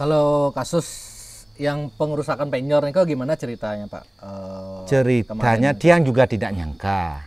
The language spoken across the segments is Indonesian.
Kalau kasus yang pengerusakan penyor ini kok gimana ceritanya Pak? Eh, Ceritanya kemarin. dia juga tidak nyangka,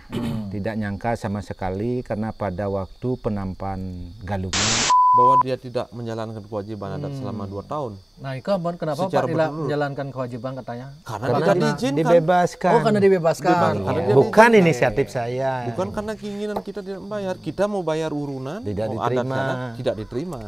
tidak nyangka sama sekali karena pada waktu penampan galungan bahwa dia tidak menjalankan kewajiban adat selama dua tahun Nah, itu Abang, kenapa Secara Pak tidak menjalankan kewajiban katanya? karena, karena tidak di- diizinkan dibebaskan. Oh, karena dibebaskan. Bebas, Iya, karena dia Bukan diizinkan. inisiatif saya. bukan karena keinginan kita tidak membayar kita mau bayar urunan Tidak mau diterima. adat, tidak diterima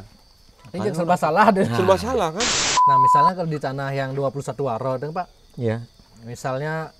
Ini serba salah deh. serba salah kan Nah, misalnya kalau di tanah yang 21 waro itu Pak, Ya. misalnya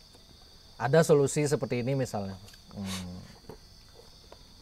ada solusi seperti ini misalnya. Hmm.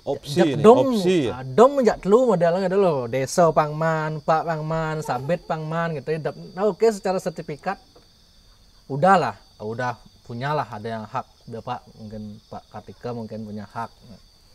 opsi ini dom, opsi ah, dom jak telu modelnya gitu loh. Desa pangman, Pak pangman, sabit pangman gitu. ya. Nah, oke secara sertifikat udahlah, udah punyalah ada yang hak. Udah Pak, mungkin Pak Kartika mungkin punya hak.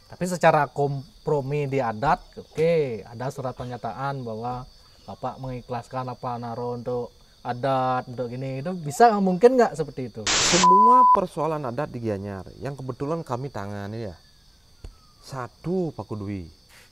Tapi secara kompromi di adat, oke, ada surat pernyataan bahwa Bapak mengikhlaskan apa naro untuk adat untuk gini. Itu bisa mungkin nggak seperti itu? Semua persoalan adat di Gianyar yang kebetulan kami tangani ya. Satu Pak Kudwi.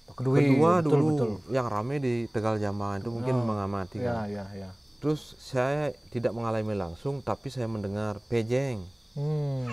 Kedua, kedua betul, dulu betul. yang rame di Tegal Jambangan itu mungkin mengamati ya kan. ya ya. Terus saya tidak mengalami langsung tapi saya mendengar pejeng. Hmm.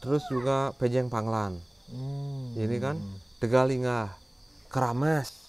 terus juga pejeng Panglan Hmm. ini kan Tegalingah Keramas.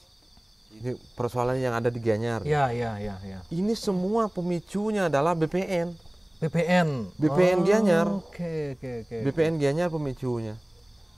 Ini persoalan yang ada di Gianyar. Ya ya ya ya. Ini semua pemicunya adalah BPN BPN BPN Oh, Gianyar. oke oke oke. BPN Gianyar pemicunya.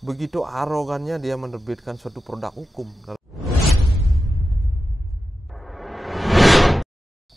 Begitu arogannya dia menerbitkan suatu produk hukum.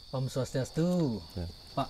Om Swastiastu. Ya. Pak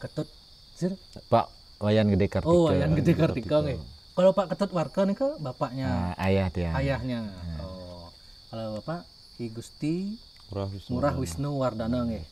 Ketut Sir. Pak Wayan Gede Kartika. oh yang gede Kartika nih kalau Pak Ketut Warga nih ke bapaknya. Nah, ayah dia. ayahnya. Oh. Kalau bapak Ki Gusti Murah Wisnu. Murah Wisnu Wardana nih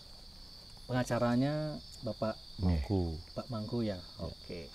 pengacaranya Bapak Mangku. Pak Mangku ya? Oke.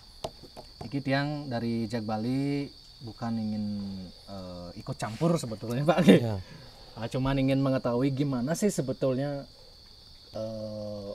Iki tiang dari Jak Bali bukan ingin eh, ikut campur sebetulnya Pak Ya. Ah, cuman ingin mengetahui gimana sih sebetulnya eh,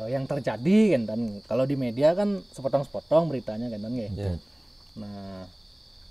eh, yang terjadi kan dan kalau di media kan sepotong-sepotong beritanya kan kan nggih. Ya. Nah,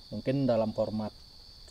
mungkin dalam format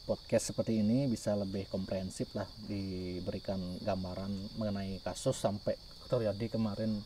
podcast seperti ini bisa lebih komprehensif lah diberikan gambaran mengenai kasus sampai terjadi kemarin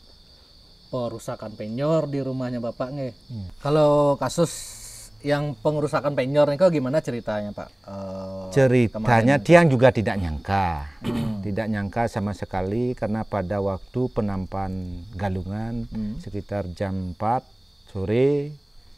perusakan penyor di rumahnya bapak nggih. Kalau kasus yang pengerusakan penyor ini kok gimana ceritanya pak? Eh, Ceritanya dia juga tidak nyangka, tidak nyangka sama sekali karena pada waktu penampan galungan Hmm. sekitar jam 4 sore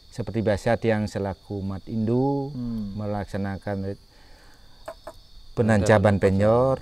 seperti biasa tiang selaku umat Hindu Hmm. melaksanakan penancapan penyor,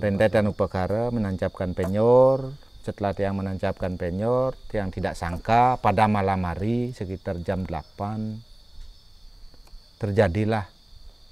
Renta dan upakara menancapkan penyor. Setelah tiang menancapkan penyor, tiang tidak sangka pada malam hari sekitar jam 8 terjadilah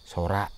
sorak.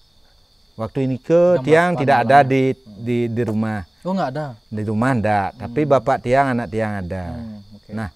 Waktu ini ke Jam tiang 8 tidak ada di, di di rumah. Oh nggak ada. Di rumah enggak, tapi bapak tiang anak tiang ada. Hmm, oke. Nah,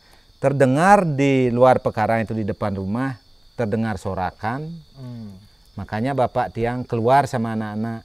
terdengar di luar pekarangan itu di depan rumah terdengar sorakan. Hmm. Makanya bapak tiang keluar sama anak-anak.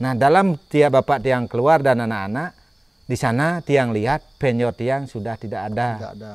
Nah, dalam tiap bapak tiang keluar dan anak-anak, di sana tiang lihat penyor tiang sudah tidak ada. Nggak ada.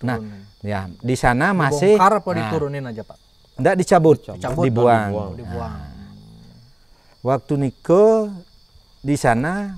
Nah, ya di sana masih Bongkar apa Nah, diturunin aja pak? enggak dicabut, Dicabut, dibuang. Oh, dibuang. Waktu niko di sana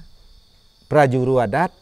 prajuru adat,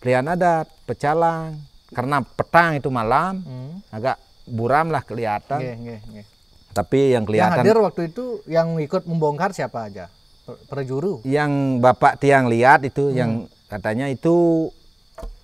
pilihan adat, pecalang. Karena petang itu malam, Hmm. agak buram lah kelihatan. Nggih, nggih, nggih. Tapi yang Yang kelihatan hadir waktu itu yang ikut membongkar siapa aja? Per- Perjuru. yang bapak tiang lihat itu yang katanya itu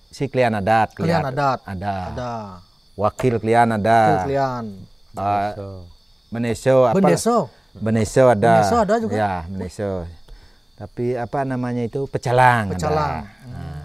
si klien adat Klien kelihatan. adat. ada Ada. wakil klien ada Itu klien. Eh, Beneso apa Bendeso. Beneso ada Beneso ada juga? ya Beneso tapi apa namanya itu pecalang ada. Pecalang. Nah,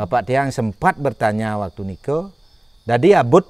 bapak tiang sempat bertanya waktu niko dadi abut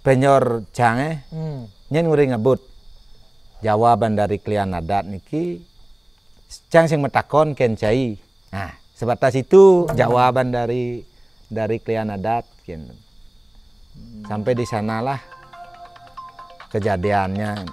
penyor cange Hmm. nyen nguri ngebut jawaban dari klien adat niki cang sing metakon ken cai nah sebatas itu jawaban dari dari klien adat ken sampai di sanalah kejadiannya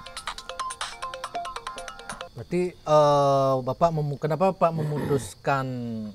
Berarti eh, Bapak memu- kenapa Bapak memutuskan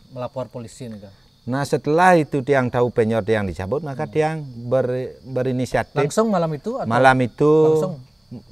melapor polisi nih Kak? Nah setelah itu tiang tahu penyor tiang dicabut maka tiang ber- berinisiatif Langsung malam itu atau malam itu Langsung?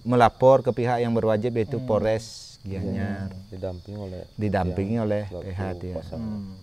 melapor ke pihak yang berwajib yaitu Polres Gianyar didampingi oleh didampingi oleh PH dia. Hmm.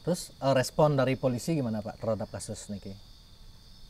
Terus eh, respon dari polisi gimana Pak terhadap kasus niki?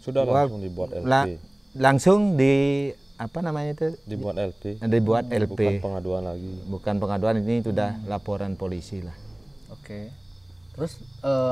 Sudah Wah, langsung dibuat LP. La- langsung di apa namanya itu Dibuat LP. dibuat Bukan LP pengaduan lagi. bukan pengaduan ini sudah laporan polisi lah Oke. Terus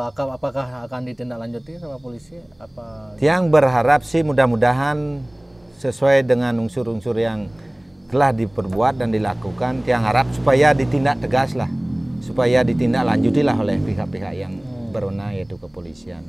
akan- apakah akan ditindaklanjuti sama polisi? Apa yang berharap sih mudah-mudahan sesuai dengan unsur-unsur yang telah diperbuat dan dilakukan yang harap supaya ditindak tegas lah. Supaya ditindaklanjuti lah oleh pihak-pihak yang berwenang yaitu kepolisian.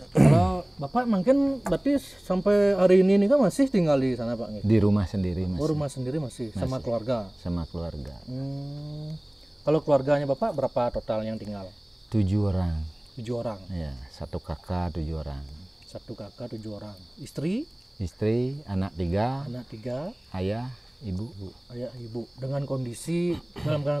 Kalau Bapak mungkin berarti sampai hari ini nih kan masih tinggal di sana Pak? Di rumah sendiri Oh, mas rumah sendiri masih, sama keluarga. sama keluarga. Hmm. Kalau keluarganya Bapak berapa total yang tinggal? Tujuh orang Tujuh orang. ya satu kakak tujuh orang Satu kakak, tujuh orang. Istri, istri anak tiga anak tiga, ayah ibu ayah, ibu. Dengan kondisi dalam tanda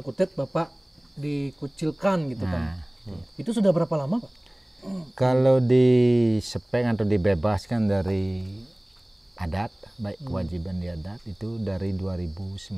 kutip Bapak dikucilkan gitu kan. nah Itu sudah berapa lama Pak? Kalau disepeng atau dibebaskan dari adat, baik kewajiban di adat itu dari 2019.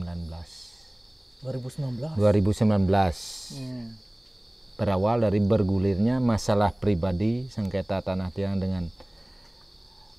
2019. 2019 Hmm. Berawal dari bergulirnya masalah pribadi sengketa tanah tiang dengan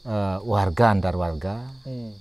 eh, warga antar warga Hmm.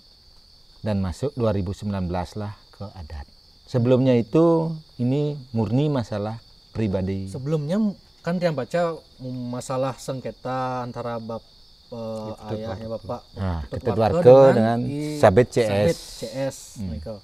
dan masuk 2019 lah ke adat. Sebelumnya itu ini murni masalah pribadi. Sebelumnya kan tiang baca masalah sengketa antara bap eh, ayahnya Bapak Nah, Ketut Ketut Warga dengan dengan Sabit CS. Sabit CS. Niko.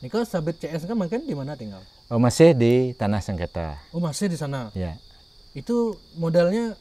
Niko Sabit CS kan mungkin di mana tinggal? Oh, masih di tanah sengketa. Oh masih di sana. Ya. Itu modalnya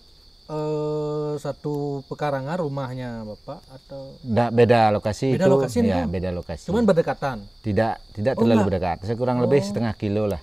eh, satu pekarangan rumahnya Bapak atau Nggak beda lokasi Beda itu. lokasi ya, Kang? beda lokasi. cuman berdekatan? tidak tidak Oh, terlalu nggak. berdekat. Sekurang lebih setengah kilo lah.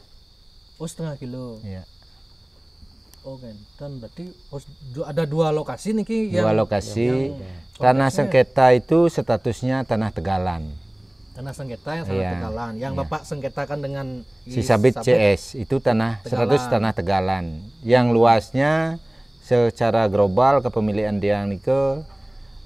Oh setengah kilo. Ya. Oh kan. Berarti oh, ada dua lokasi nih Ki, Dua yang lokasi. tanah sengketa itu statusnya tanah tegalan. Tanah sengketa yang sangat Iya, tegalan. Yang Bapak sengketakan dengan Si i- sabit CS itu tanah 100 tanah tegalan. Yang luasnya secara global kepemilikan Diang Nike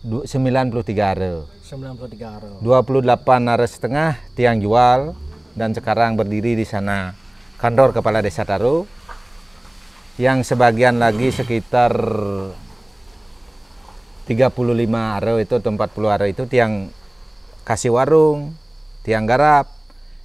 du- 93 are. 93 aro. 28 are setengah tiang jual dan sekarang berdiri di sana kantor kepala desa Taru yang sebagian lagi sekitar 35 are itu atau 40 are itu tiang kasih warung tiang garap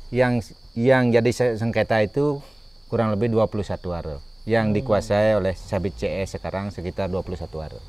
yang yang jadi se- sengketa itu kurang lebih 21 are yang dikuasai oleh Sabit CS sekarang sekitar 21 are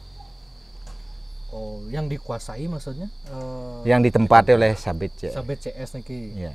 Oh, yang dikuasai maksudnya? Eh, yang ditempati oleh Sabit CS Sabit CS nih Ki. ya.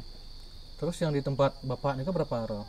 Terus yang di tempat Bapak nih berapa aro?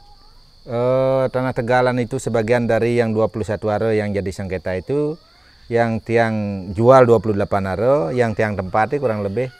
Eh, tanah Tegalan itu sebagian dari yang 21 are yang jadi sengketa itu yang tiang jual 28 are, yang tiang tempati kurang lebih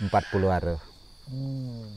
40 are. Hmm.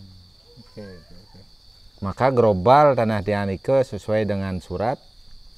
Maka global tanah tiang Nike sesuai dengan surat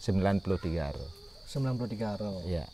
93 are. 93 aro. Ya.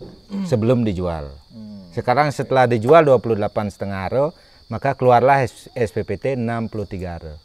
Sebelum dijual. Hmm. Sekarang setelah dijual 28 setengah are, maka keluarlah SPPT 63 are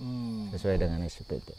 Hmm. sesuai dengan SPPT.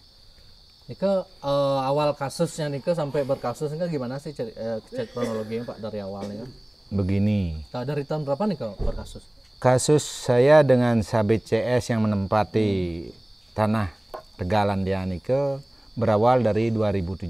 Nika eh, awal kasusnya Nika sampai berkasus Nika gimana sih eh, cek kronologinya Pak dari awalnya? Begini, Nah, dari tahun berapa Nika berkasus? Kasus saya dengan Sabit CS yang menempati tanah Tegalan di Anike berawal dari 2017.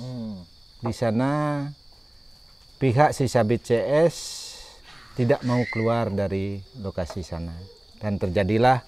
Hmm. Di sana pihak si Sabit CS tidak mau keluar dari lokasi sana dan terjadilah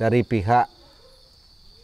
dari pihak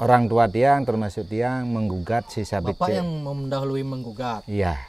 orang tua tiang termasuk tiang menggugat si Sabit Bapak CS. yang mendahului menggugat. Iya,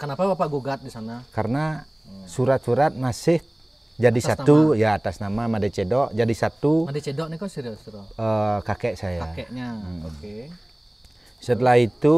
Kenapa Bapak gugat di sana? karena surat-surat masih jadi satu ya atas nama Made Cedok jadi satu Made cedok Nika serius serius. eh, kakek saya. Kakeknya. Hmm. Oke. Setelah itu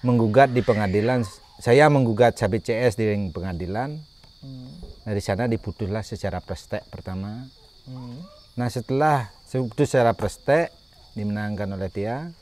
menggugat di pengadilan, saya menggugat Sabit CS di pengadilan. Hmm. Dari sana diputuslah secara prestek pertama. Hmm. Nah setelah putus secara prestek dimenangkan oleh Tiang,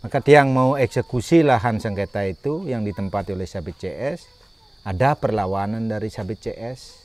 maka Tiang mau eksekusi lahan sengketa itu yang ditempati oleh Sabit CS. Ada perlawanan dari Sabit CS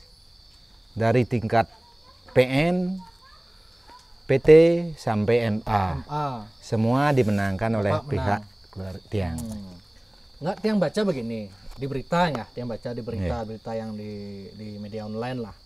dari tingkat PN, PT sampai MA. Ah. Semua dimenangkan oleh menang. pihak keluarga Tiang. Hmm. Enggak tiang baca begini di berita ya, tiang baca di berita berita yang di di media online lah.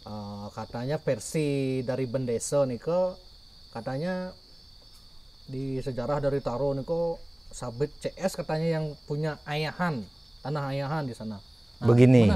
eh, katanya versi dari Bendeso niko katanya di sejarah dari Taro niko sabit CS katanya yang punya ayahan tanah ayahan di sana. Nah, Begini.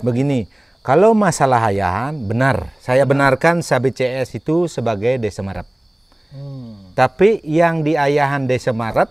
Begini, kalau masalah ayahan benar, saya benarkan Sabit CS itu sebagai desa Marep. Hmm. Tapi yang di ayahan desa Marep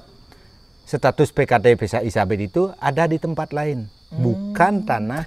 status PKT Desa Isabet itu ada di tempat lain, bukan tanah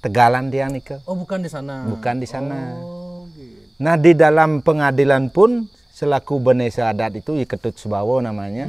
Tegalan Tiang Nike. Oh bukan di sana. Bukan di sana. Oh gitu. Nah di dalam pengadilan pun selaku Benesa Adat itu Iketut Subawo namanya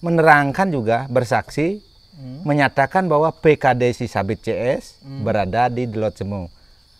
menerangkan juga bersaksi menyatakan bahwa PKD si Sabit CS berada di Delot Semu.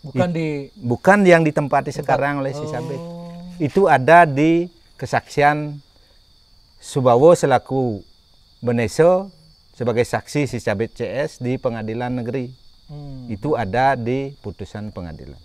Bukan di Bukan yang ditempati sekarang oleh si Sabit. Oh. Itu ada di kesaksian Subawo selaku Beneso sebagai saksi si Sabit CS di pengadilan negeri. Hmm. Itu ada di putusan pengadilan.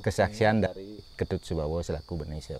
Kesaksian dari Ketut Subawo selaku Beneso.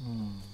Hmm.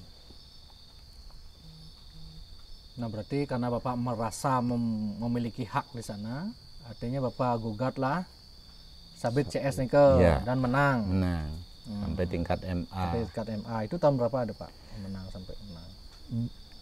Nah berarti karena bapak merasa mem- memiliki hak di sana, artinya bapak gugatlah sabit CS nih ke Iya. dan menang. Menang. Sampai tingkat MA. sampai tingkat MA itu tahun berapa ada pak? Menang sampai menang?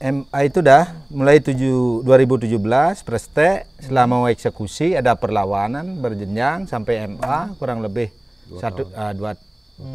MA itu dah mulai 7 2017 preste selama mau eksekusi ada perlawanan berjenjang sampai MA kurang lebih satu ah, dua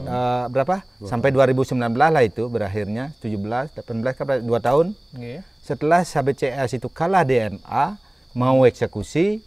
ah, berapa? Sampai 2019 lah itu berakhirnya 17 18 kan berarti dua tahun. Nggih. Setelah SABCS itu kalah di MA mau eksekusi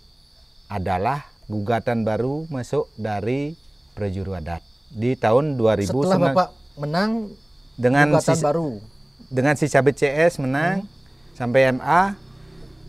adalah gugatan baru masuk dari prejuru adat. Di tahun 2019 Setelah bapak menang dengan gugatan si- baru. dengan si Sabit CS menang sampai MA.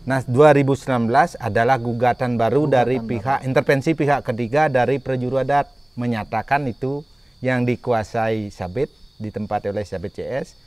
Nah, 2019 adalah gugatan baru dari pihak intervensi pihak ketiga dari prejuru adat. Menyatakan itu yang dikuasai Sabit ditempati oleh Sabit CS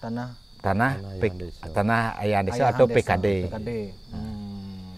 Tanah tanah Tanah Ayahan Desa. tanah atau Desa, PKD. PKD. Hmm.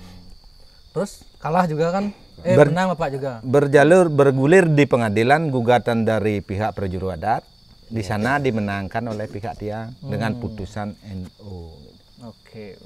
Terus kalah juga kan? Eh Ber- menang bapak juga. Berjalur bergulir di pengadilan gugatan dari pihak prejuru adat di sana dimenangkan oleh pihak tiang dengan putusan NU. Oke.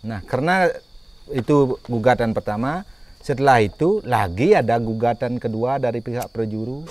Nah, karena itu gugatan pertama, setelah itu lagi ada gugatan kedua dari pihak prejuru.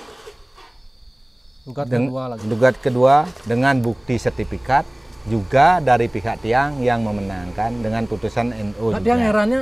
Gugatan Deng- kedua lagi. Gugat kedua dengan bukti sertifikat juga dari pihak tiang yang memenangkan dengan putusan NU. Nah, juga. herannya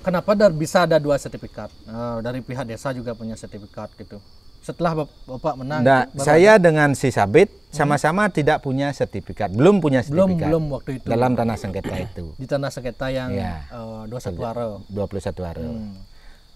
kenapa dar- bisa ada dua sertifikat Eh, dari pihak desa juga punya sertifikat gitu. Setelah bap- bapak menang, Nah, baru saya dengan si Sabit sama-sama tidak punya sertifikat, belum punya belum sertifikat belum waktu itu dalam tanah sengketa itu. di tanah sengketa yang eh, dua satu haro. 21 hari. Hmm.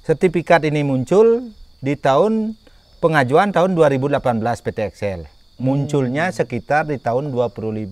Sertifikat ini muncul di tahun pengajuan tahun 2018 PT Excel. Munculnya sekitar di tahun 20,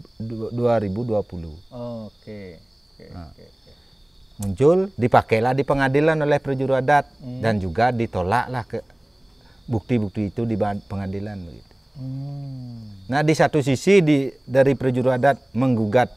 2020. Oke. Oke, Nah. oke, oke. Muncul, dipakailah di pengadilan oleh prejuru adat dan juga ditolaklah ke bukti-bukti itu di pengadilan begitu. Hmm. Nah, di satu sisi di dari prejuru adat menggugat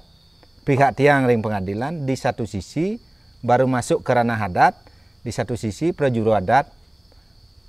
pihak tiang ring pengadilan, di satu sisi baru masuk ke ranah adat, di satu sisi prejuru adat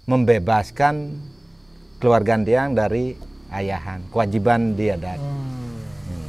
membebaskan keluarga tiang dari ayahan, kewajiban di adat. Hmm.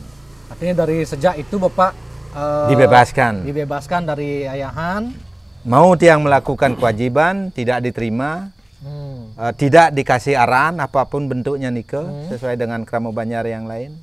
Artinya dari sejak itu bapak eh, Dibebaskan. dibebaskan dari ayahan. Mau tiang melakukan kewajiban tidak diterima, Hmm. eh, tidak dikasih arahan apa pun bentuknya nike sesuai dengan kramo Banjar yang lain.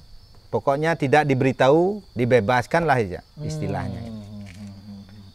Pokoknya tidak diberitahu, dibebaskan lah aja istilahnya.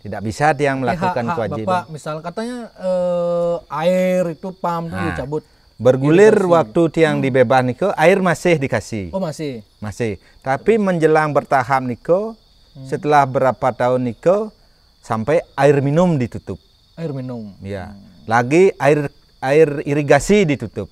Tidak bisa tiang melakukan Hak- hak kewajiban. Bapak misal katanya eh, air itu pam Nah. dicabut. Bergulir waktu tiang dibebas niko, air masih dikasih, Oh masih. masih. Tapi menjelang bertahap niko, setelah berapa tahun niko, sampai air minum ditutup. Air minum. Ya, lagi air air irigasi ditutup.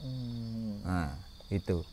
Hmm. Nah, itu.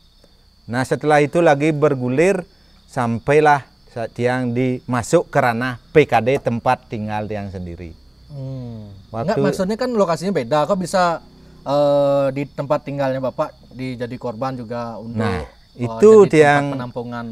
Nah, setelah itu lagi bergulir sampailah tiang dimasuk ke ranah PKD tempat tinggal tiang sendiri. Hmm. Waktu- Enggak maksudnya kan lokasinya beda. Kok bisa eh, di tempat tinggalnya bapak dijadi korban juga untuk Nah, eh, itu tempat tiang- penampungan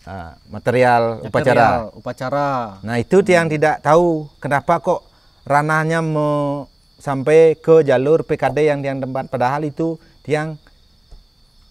Ah, material upacara. material, upacara. Nah, itu tiang tidak tahu kenapa kok ranahnya me- sampai ke jalur PKD yang tiang tempat padahal itu tiang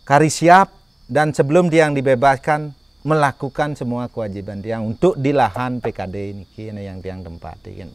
kari siap dan sebelum tiang dibebaskan melakukan semua kewajiban tiang untuk di lahan PKD ini kini yang tiang tempati kan.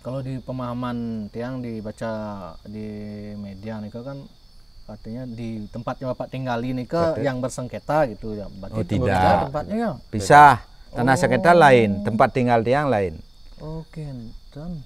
Kalau di pemahaman tiang dibaca di media nih kan artinya di tempatnya bapak tinggali nih ke yang bersengketa gitu ya. Berarti Oh, tidak. tempatnya ya. Bisa. Tanah sengketa lain, tempat tinggal tiang lain. Oke, dan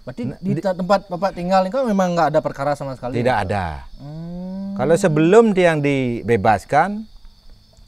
berarti di, ta- tempat bapak tinggal ini kan memang nggak ada perkara sama sekali. Tidak ada. Hmm. Kalau sebelum tiang dibebaskan,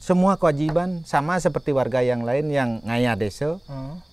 semua kewajiban sama seperti warga yang lain yang ngaya desa, Hmm.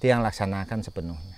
tiang laksanakan sepenuhnya.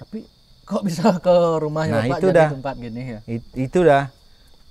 Tapi kok bisa ke rumahnya Nah, bapak itu dah. tempat gini ya? It- itu dah.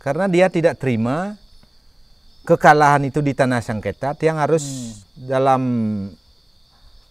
Karena dia tidak terima kekalahan itu di tanah sengketa, tiang harus dalam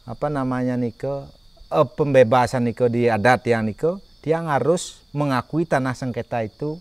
apa namanya niko eh, pembebasan niko di adat tiang niko, tiang harus mengakui tanah sengketa itu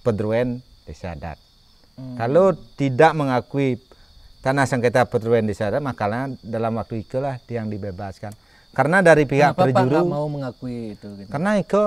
pedruen desa adat. Hmm. Kalau tidak mengakui tanah sengketa pedruen desa adat, makanya dalam waktu itulah tiang dibebaskan. Karena dari pihak Kenapa Pak perjuru mau mengakui itu gitu? karena itu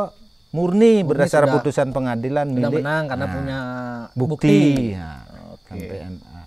murni berdasar sudah- putusan pengadilan Sudah milik menang karena Nah, punya bukti, Ya, Oke. sampai MA.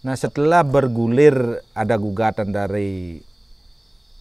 Nah setelah bergulir ada gugatan dari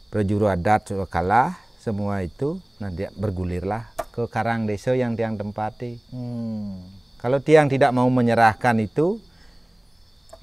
prejuru adat kalah semua itu, nah dia bergulirlah ke Karang Desa yang tiang tempati. Hmm. Kalau tiang tidak mau menyerahkan itu,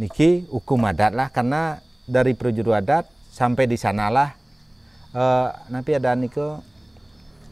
niki hukum adat lah karena dari prejuru adat sampai di sanalah eh, nanti ada niko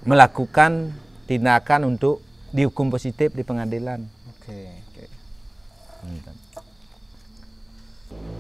melakukan tindakan untuk dihukum positif di pengadilan. Oke, oke.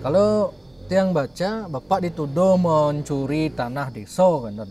Kalau tiang baca, bapak dituduh mencuri tanah desa kan.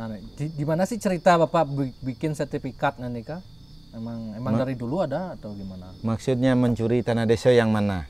Nah, di, di mana sih cerita bapak bi- bikin sertifikat nanti kah? Emang emang dari dulu ada atau gimana? Maksudnya mencuri tanah desa yang mana?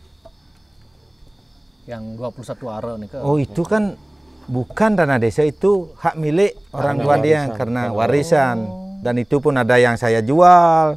Yang 21 are nih kah? Oh itu kan bukan tanah desa itu hak milik orang tua dia karena warisan dan itu pun ada yang saya jual,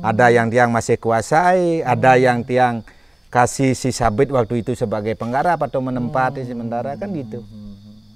ada yang tiang masih kuasai, ada yang tiang kasih si sabit waktu itu sebagai penggarap atau menempati sementara kan gitu.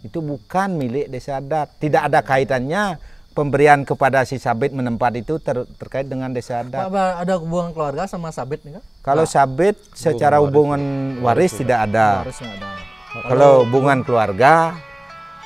Itu bukan milik desa adat, tidak ada kaitannya pemberian kepada si sabit menempat itu ter- terkait dengan desa adat. Pak, ada hubungan keluarga sama sabit nih kah? Kalau sabit secara hubungan waris tidak ada. Nggak ada. Kalau hubungan keluarga,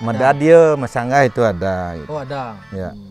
medadia, masangga itu ada. Oh ada. Ya. Hmm.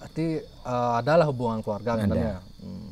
Berarti eh, adalah hubungan keluarga kan ya. Hmm.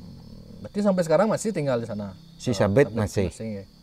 Berarti sampai sekarang masih tinggal di sana. Si sabit masih. Masih. ya.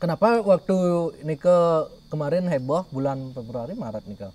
Kenapa waktu ini ke kemarin heboh bulan Februari Maret nih ke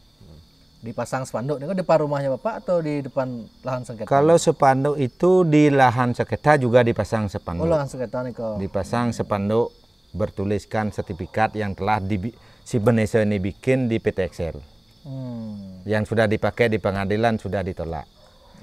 dipasang spanduk nih ke depan rumahnya bapak atau di depan lahan sengketa? Kalau sepanduk itu di lahan sengketa juga dipasang Oh sepanduk. lahan sengketa nih ke. Dipasang sepanduk bertuliskan sertifikat yang telah di, si Benesa ini bikin di PT Excel. Hmm. Yang sudah dipakai di pengadilan sudah ditolak.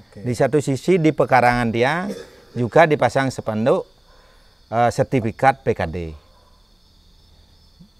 Oke. Di satu sisi di pekarangan dia juga dipasang sepanduk eh, sertifikat PKD.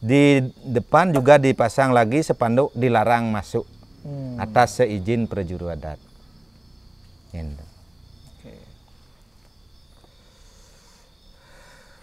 Di depan juga dipasang lagi sepanduk dilarang masuk Hmm. atas seizin prejuru adat. Gitu. Oke.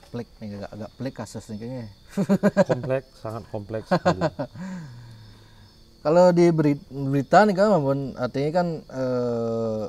Pelik nih agak agak pelik kasus nih kayaknya. kompleks sangat kompleks sekali. Kalau di beri- berita nih kan maupun artinya kan eh,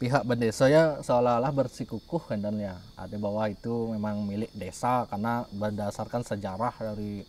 pihak desa ya seolah-olah bersikukuh kan dan ya ada bahwa itu memang milik desa karena berdasarkan sejarah dari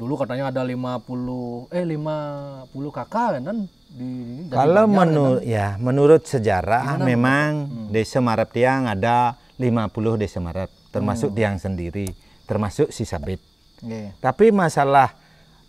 dulu katanya ada 50 eh 50 kakak kan di Kalau banyak, kan, menurut ya menurut sejarah Gimana, memang desa Marep Tiang ada 50 desa Marep termasuk Tiang sendiri termasuk si Sabit. kan? Iya. Tapi masalah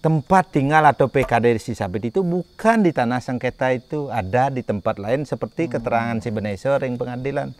tempat tinggal atau PKD si Sabit itu bukan di tanah sengketa itu ada di tempat lain seperti keterangan si Beneso ring pengadilan.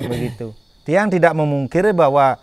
Begitu. Tiang tidak memungkiri bahwa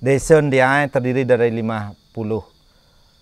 desa dia terdiri dari 50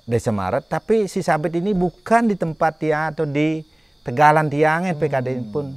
desa Maret, tapi si Sabit ini bukan di tempat Tiang atau di Tegalan Tiang PKD pun.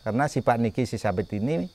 Karena sifat Niki si Sabit ini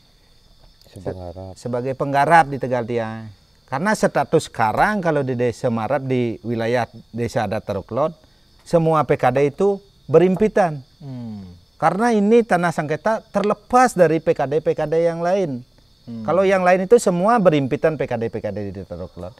Sebenarnya sebagai penggarap di Tegal Tiang. Karena status sekarang kalau di desa Marap di wilayah desa adat Teruklot, semua PKD itu berimpitan. Hmm. Karena ini tanah sengketa terlepas dari PKD-PKD yang lain. Hmm. Kalau yang lain itu semua berimpitan PKD-PKD di Teruklot.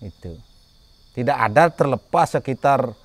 Itu. Tidak ada terlepas sekitar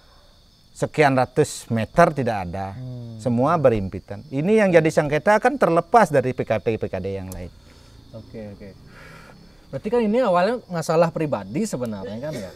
sekian ratus meter tidak ada. Semua berimpitan. Ini yang jadi sengketa kan terlepas dari PKD-PKD yang lain. Oke oke. Berarti kan ini awalnya masalah pribadi sebenarnya kan ya.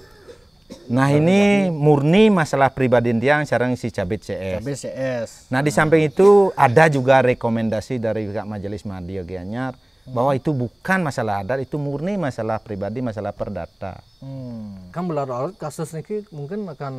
Nah ini murni masalah pribadi tiang sekarang si Cabit CS. Habis CS. Nah di samping itu ada juga rekomendasi dari pihak Majelis Madio Gianyar bahwa itu bukan masalah adat, itu murni masalah pribadi, masalah perdata. Hmm. Kan berlarut kasus ini mungkin akan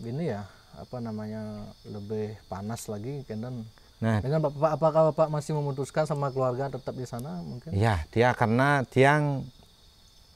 ini ya apa namanya lebih panas lagi kan dan Nah dengan bapak apakah bapak masih memutuskan sama keluarga tetap di sana mungkin? ya dia karena tiang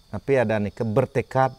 tapi ada nih bertekad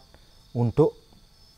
untuk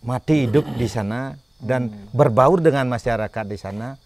mati hidup di sana dan berbaur dengan masyarakat di sana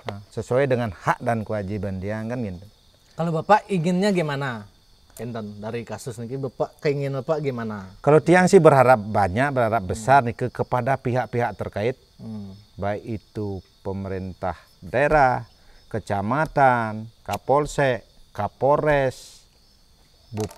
Nah, sesuai dengan hak dan kewajiban dia kan gitu. Kalau bapak inginnya gimana? Enten dari kasus ini bapak keinginan bapak gimana? Kalau tiang sih berharap banyak, berharap besar nih ke kepada pihak-pihak terkait Hmm. baik itu pemerintah daerah, kecamatan, kapolsek, kapolres, bup,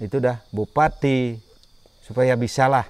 itu dah bupati supaya bisalah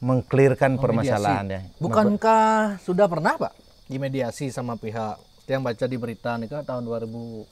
mengklirkan permasalahannya. Bukankah sudah pernah pak dimediasi sama pihak yang baca di berita nih kan tahun 2019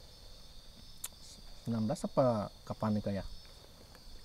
apa kapan nih kak ya?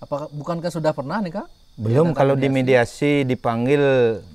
Apa bukankah sudah pernah nih kak? Belum kalau di mediasi dipanggil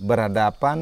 berhadapan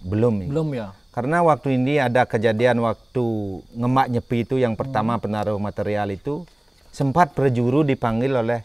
belum. Belum ya. Karena waktu ini ada kejadian waktu ngemak nyepi itu yang pertama penaruh material itu sempat berjuru dipanggil oleh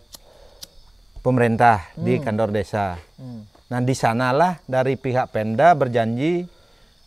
pemerintah di kantor desa. Hmm. Nah di sanalah dari pihak Pemda berjanji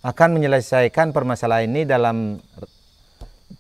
akan menyelesaikan permasalahan ini dalam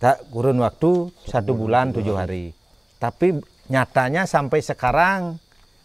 tak kurun waktu satu bulan tujuh hari. Tapi nyatanya sampai sekarang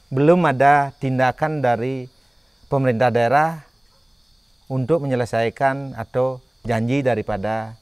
belum ada tindakan dari pemerintah daerah untuk menyelesaikan atau janji daripada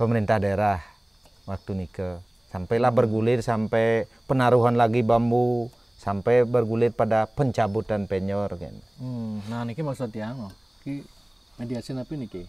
pemerintah daerah waktu nike sampailah bergulir sampai penaruhan lagi bambu sampai bergulir pada pencabutan penyor kan. Hmm. Nah niki maksudnya oh. Ki mediasi apa niki?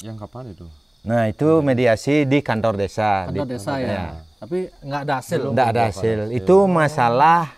Yang kapan itu? Nah itu mediasi di kantor desa. Kantor Di- desa ya. Tapi nggak ada hasil. Nggak ada hasil. Itu masalah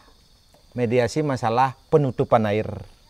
mediasi masalah penutupan air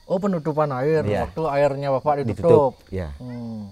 Oh penutupan air. Iya. Waktu airnya bapak ditutup. ditutup. Ya. Hmm.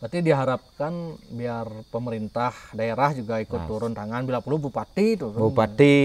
Berarti diharapkan biar pemerintah daerah juga ikut turun tangan bila perlu bupati turun. Bupati,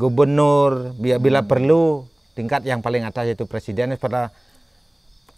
gubernur, bila, bila perlu tingkat yang paling atas yaitu presiden pada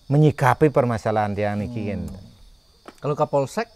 menyikapi permasalahan yang niki kan. Kalau Kapolsek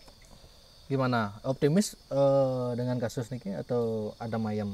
gimana? Optimis eh, dengan kasus niki atau ada mayem?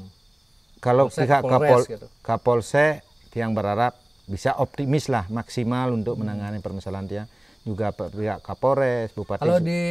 Kalau Polsek, pihak Polres Kapol, gitu. Kapolsek yang berharap bisa optimis lah maksimal untuk menangani permasalahan dia. Juga pihak Kapolres, Bupati Kalau di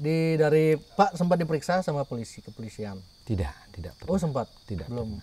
di dari Pak sempat diperiksa sama polisi kepolisian. tidak, tidak Oh pernah. sempat. Tidak Belum.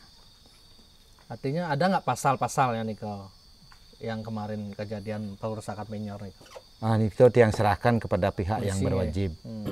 Artinya ada nggak pasal-pasal yang nih yang kemarin kejadian perusakan menyor nih? Ah, itu yang serahkan kepada pihak yang Polisi, ya. berwajib. Hmm.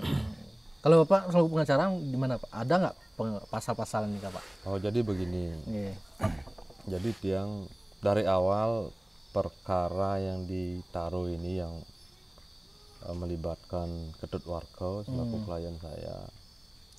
Kalau bapak selalu pengacara gimana pak? Ada nggak pasal-pasal ini pak? Oh jadi begini. Iya. Jadi tiang dari awal perkara yang ditaruh ini yang eh, melibatkan ketut warga selaku klien saya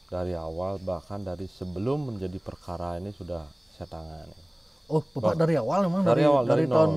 dari awal bahkan dari sebelum menjadi perkara ini sudah saya tangani. Oh bapak dari awal memang Dari dari, awal, dari, dari tahun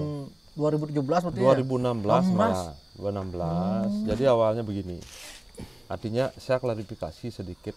2017 berarti ya? 2016 malah 2016. Jadi awalnya begini. Artinya saya klarifikasi sedikit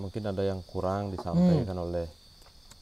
mungkin ada yang kurang disampaikan oleh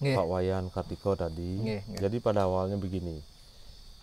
Nggih. Pak Wayan Kartiko tadi. Nggih, nggih. Jadi pada awalnya begini.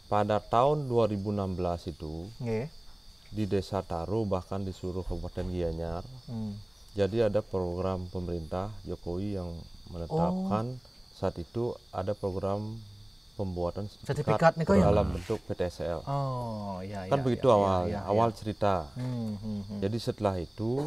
Pada tahun 2016 itu Nggih. Di Desa Taru bahkan di seluruh Kabupaten Gianyar. Hmm. Jadi ada program pemerintah Jokowi yang menetapkan saat itu ada program pembuatan Sertifikat kok ya? dalam bentuk PTSL. Oh iya. kan begitu iya, awal iya, iya, awal cerita. Hmm, hmm, hmm. Jadi setelah itu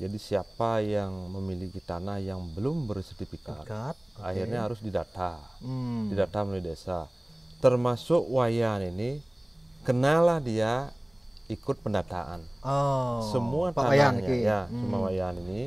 jadi siapa yang memiliki tanah yang belum bersertifikat Dekat. akhirnya harus didata. Hmm. Didata melalui desa. Termasuk Wayan ini kenalah dia ikut pendataan. Oh. semua tanahnya ya, Hmm. semua Wayan ini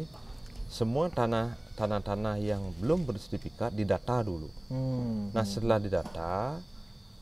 semua tanah tanah-tanah yang belum bersertifikat didata dulu. Hmm. Nah, setelah didata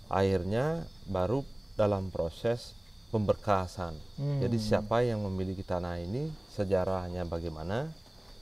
akhirnya baru dalam proses pemberkasan. Hmm. Jadi siapa yang memiliki tanah ini, sejarahnya bagaimana,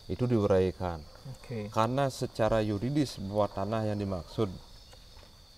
itu diuraikan. Oke. Karena secara yuridis bahwa tanah yang dimaksud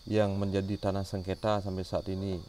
yang menjadi tanah sengketa sampai saat ini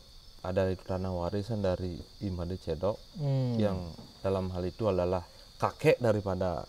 ada itu tanah warisan dari Imade Cedok Hmm. yang dalam hal itu adalah kakek daripada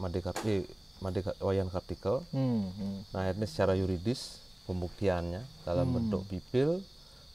Made Karti, Made Ka- Wayan Kartika. Hmm. hmm. Nah, akhirnya secara yuridis pembuktiannya dalam bentuk pipil,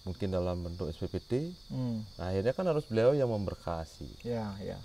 mungkin dalam bentuk SPPT. Hmm. Nah, akhirnya kan harus beliau yang memberkasi. Ya, ya.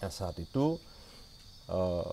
Nah, saat itu eh,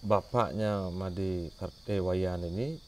bapaknya Made Karte Wayan ini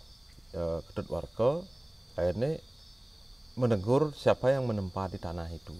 eh, Ketut Warko akhirnya menegur siapa yang menempati tanah itu.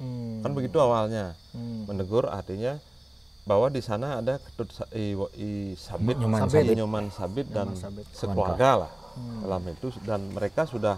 Hmm. Kan begitu awalnya. Hmm. Menegur artinya bahwa di sana ada Ketut Sa- i, i Sabit, Nyoman Sabit, Nyoman Sabit dan Sabit. sekeluarga lah dalam itu dan mereka sudah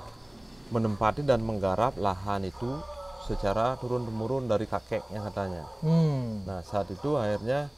menempati dan menggarap lahan itu secara turun temurun dari kakeknya katanya. Hmm. Nah saat itu akhirnya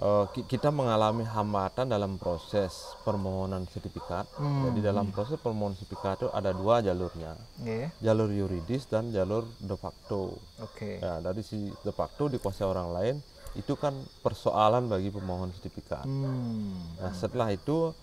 eh, ki- kita mengalami hambatan dalam proses permohonan sertifikat. Hmm. Jadi dalam proses permohonan sertifikat itu ada dua jalurnya, Oke. jalur yuridis dan jalur de facto. Oke. Ya, dari si de facto dikuasai orang lain itu kan persoalan bagi pemohon sertifikat. Hmm. Nah setelah itu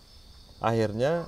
akhirnya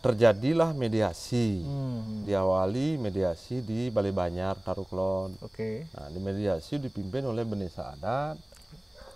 terjadilah mediasi. Hmm. Diawali mediasi di Balai Banyar, Taruklon. Oke. Nah, di mediasi dipimpin oleh Benesa Adat,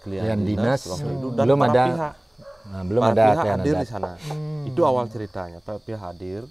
Klien klien dinas, dinas itu hmm. dan belum para ada- pihak. Nah, belum para ada pihak klien hadir adat. di sana. Hmm. Itu awal ceritanya. Para pihak hadir.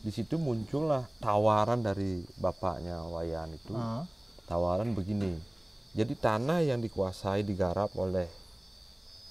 Di situ muncullah tawaran dari bapaknya Wayan itu. Ah. Tawaran begini. Jadi tanah yang dikuasai digarap oleh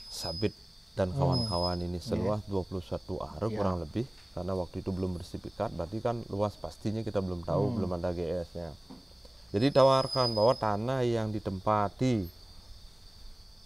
Sabit dan kawan-kawan ini seluas 21 are kurang lebih karena waktu itu belum bersertifikat berarti kan luas pastinya kita belum tahu belum ada GS-nya. Jadi tawarkan bahwa tanah yang ditempati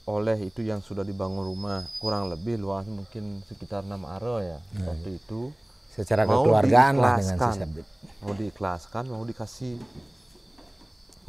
oleh itu yang sudah dibangun rumah kurang lebih luas mungkin sekitar 6 are ya waktu itu Secara mau kekeluargaan lah dengan si. Sabit. mau diikhlaskan mau dikasih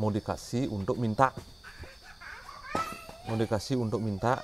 mau dikasih untuk minta mau dikasih untuk minta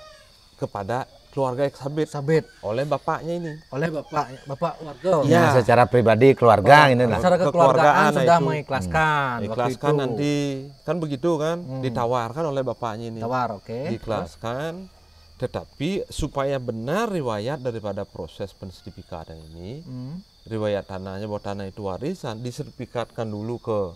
kepada keluarga Sabit Sabit oleh bapaknya ini oleh bapak bapak warga. Iya. Nah, secara pribadi keluarga ini lah. Secara Kekeluargaan sudah itu. mengikhlaskan waktu ikhlaskan itu. nanti kan begitu kan ditawarkan oleh bapaknya ini Tawar, oke. diikhlaskan tetapi supaya benar riwayat daripada proses pensertifikatan ini Hmm. riwayat tanahnya bahwa tanah itu warisan disertifikatkan dulu ke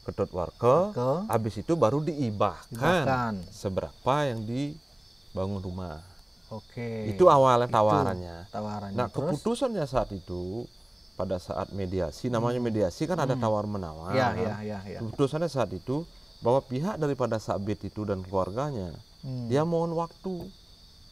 Ketut Warga Ke habis itu baru diibahkan Ibahkan. seberapa yang dibangun rumah Oke. itu awalnya tawarannya tawarannya. nah Terus? keputusannya saat itu pada saat mediasi namanya mediasi kan ada tawar menawar Hmm. Ya, ya, ya, ya. keputusannya saat itu bahwa pihak daripada Sabit itu dan keluarganya Hmm. dia mohon waktu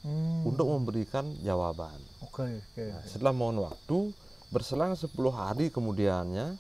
Hmm. untuk memberikan jawaban Oke, oke. Nah, setelah mohon waktu berselang 10 hari kemudiannya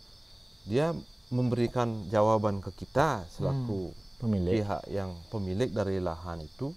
dia memberikan jawaban ke kita selaku Pemilik. pihak yang pemilik dari lahan itu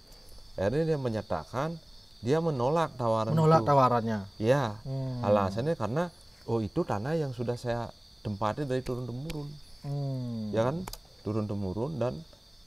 akhirnya dia menyatakan dia menolak tawaran Menolak itu tawarannya. ya Hmm. alasannya karena oh itu tanah yang sudah saya tempati dari turun temurun Hmm. ya kan turun temurun dan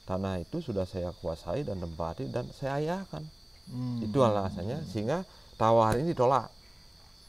tanah itu sudah saya kuasai dan tempati dan saya ayahkan Hmm. itu alasannya sehingga tawaran ini ditolak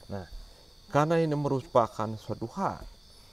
nah karena ini merupakan suatu hak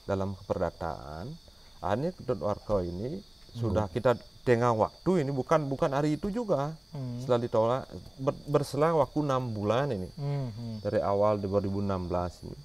dalam keperdataan akhirnya Ketut Warga ini sudah kita tengah waktu ini bukan bukan hari itu juga Hmm. setelah ditolak ber- berselang waktu enam bulan ini Hmm, hmm. dari awal 2016 ini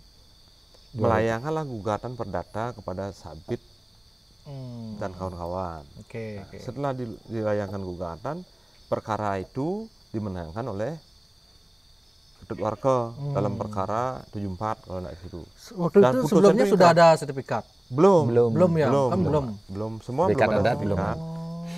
melayangkanlah gugatan perdata kepada Sabit Hmm. dan kawan-kawan Oke, oke. setelah di- dilayangkan gugatan perkara itu dimenangkan oleh Ketut Warga dalam perkara 74 kalau tidak itu Waktu Dan itu sebelumnya sudah ada sertifikat. belum Belum. Belum ya? belum kan belum. belum semua Serikat belum ada adat belum.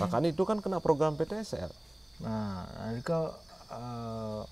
Makanya itu kan kena program PTSR Nah, kok eh,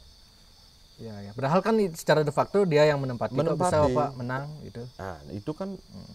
ya ya. Padahal kan secara de facto dia yang menempati, kok bisa Menempati. Bapak menang gitu. nah itu kan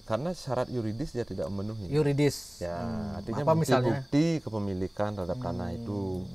karena syarat yuridis dia tidak memenuhi Yuridis. Ya, Hmm. artinya apa misalnya? Hmm. bukti-bukti kepemilikan terhadap tanah itu.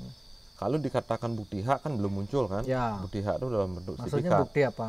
Kalau dikatakan bukti hak kan belum muncul kan? Ya. Bukti hak itu dalam bentuk Maksudnya sertifikat bukti apa?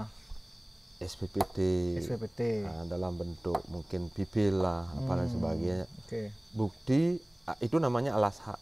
SPPT, SPPT. nah, dalam bentuk mungkin pipil lah, apa Hmm. dan sebagainya. Oke. Bukti itu namanya alas hak.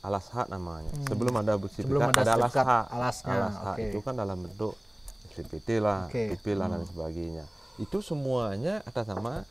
Alas hak namanya. Sebelum ada bukti Hmm. Sebelum ada ada alas hak. alasnya, Alas hak itu kan dalam bentuk SPPT lah. Hmm. pipil lah dan sebagainya. Itu semuanya atas nama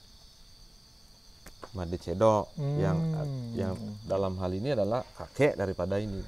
Made Cedok yang Hmm. yang dalam hal ini adalah kakek daripada ini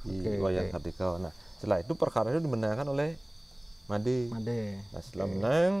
di Oke, Wayan oke. Kartika. Nah, setelah itu perkara itu dimenangkan oleh Made. Made. Nah, setelah menang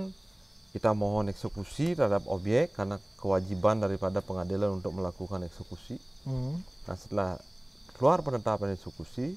kita mohon eksekusi terhadap objek karena kewajiban daripada pengadilan untuk melakukan eksekusi. Hmm. Nah setelah keluar penetapan eksekusi,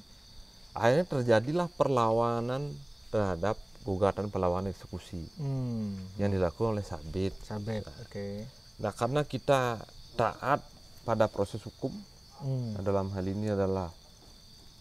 akhirnya terjadilah perlawanan terhadap gugatan perlawanan eksekusi Hmm. yang dilakukan oleh Sabit. Sabit. Oke. Nah karena kita taat pada proses hukum, Hmm. Nah, dalam hal ini adalah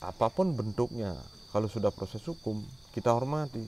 apa pun bentuknya, kalau sudah proses hukum kita hormati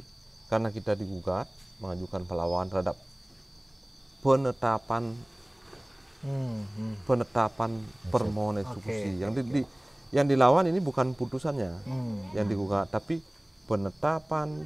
karena kita digugat mengajukan perlawanan terhadap penetapan Hmm. Hmm. penetapan permohonan eksekusi Oke, yang di, di- yang dilawan ini bukan putusannya Hmm. yang digugat tapi penetapan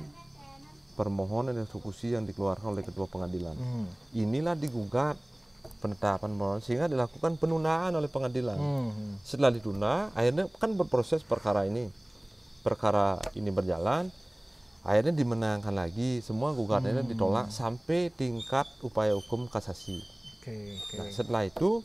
permohonan eksekusi yang dikeluarkan oleh ketua pengadilan Hmm. inilah digugat penetapan permohonan sehingga dilakukan penundaan oleh pengadilan Hmm. setelah ditunda akhirnya kan berproses perkara ini perkara ini berjalan akhirnya dimenangkan lagi semua gugatannya ditolak sampai tingkat upaya hukum kasasi Oke. Oke. nah setelah itu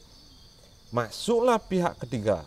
masuklah pihak ketiga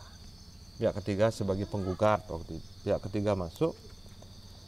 pihak ketiga sebagai penggugat waktu itu pihak ketiga masuk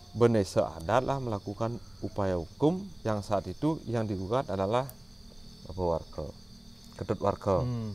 Benesa adat lah melakukan upaya hukum yang saat itu yang digugat adalah Bapak Warko Ketut Warko Hmm.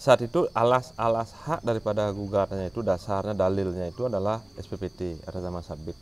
Saat itu alas alas hak daripada gugatannya itu dasarnya dalilnya itu adalah SPPT atas nama Sabit.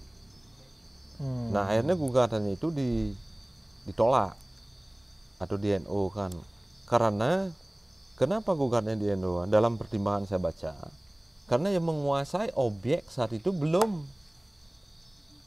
Hmm. Nah akhirnya gugatannya itu di, ditolak atau di NO kan karena kenapa gugatannya di NO dalam pertimbangan saya baca karena yang menguasai objek saat itu belum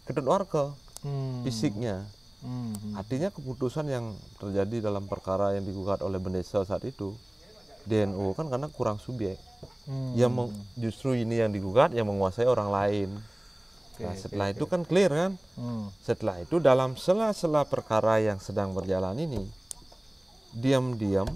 ketut warga Hmm. fisiknya Hmm. Artinya keputusan yang terjadi dalam perkara yang digugat oleh Bendesa saat itu DNO kan karena kurang subjek. Hmm. Yang justru ini yang digugat yang menguasai orang lain. Oke, nah, setelah oke. itu kan clear kan? Hmm. Setelah itu dalam sela-sela perkara yang sedang berjalan ini diam-diam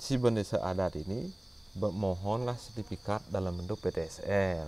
si Bendesa adat ini memohonlah sertifikat dalam bentuk PTSL.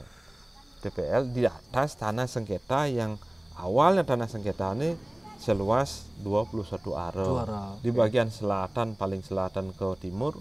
TPL di atas tanah sengketa yang awalnya tanah sengketa ini seluas 21 are. Di bagian selatan paling selatan ke timur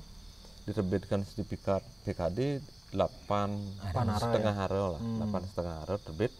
diterbitkan sertifikat PKD 8 are setengah are lah, Hmm. 8 setengah are terbit.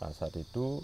Nah, saat itu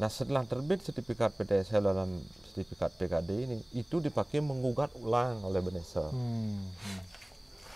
Nah, setelah terbit sertifikat PTSL dalam sertifikat PKD ini, itu dipakai menggugat ulang oleh Benesa. Hmm.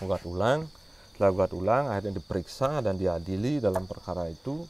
Hmm. Ulang, setelah gugat ulang, akhirnya diperiksa dan diadili dalam perkara itu.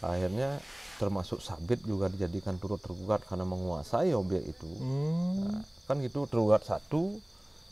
Akhirnya termasuk sabit juga dijadikan turut tergugat karena menguasai objek itu. Hmm. Nah, kan gitu tergugat satu,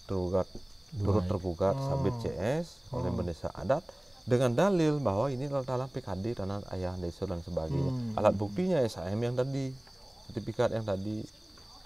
tergugat turut tergugat sabit CS oleh Bendesa Adat dengan dalil bahwa ini adalah dalam PKD tanah ayah desa dan sebagainya. Hmm. Alat buktinya SAM yang tadi, sertifikat yang tadi.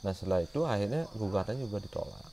Nah setelah itu akhirnya gugatan juga ditolak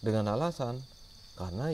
dengan alasan karena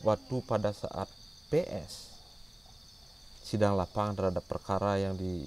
waktu pada saat PS sidang lapangan terhadap perkara yang di,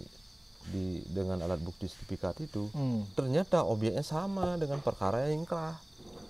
di dengan alat bukti sertifikat itu Hmm. ternyata objeknya sama dengan perkara yang inkrah.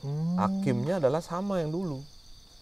Hmm. Hakimnya adalah sama yang dulu.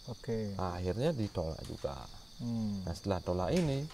Oke. Nah, akhirnya ditolak juga. Hmm. Nah setelah tolak ini,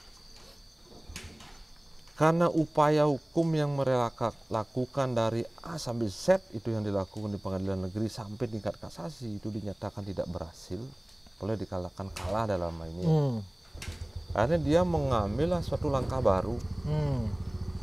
karena upaya hukum yang mereka lakukan dari A sampai Z itu yang dilakukan di pengadilan negeri sampai tingkat kasasi itu dinyatakan tidak berhasil, boleh dikalahkan kalah dalam hal ini. Hmm. Akhirnya dia mengambil suatu langkah baru. Hmm.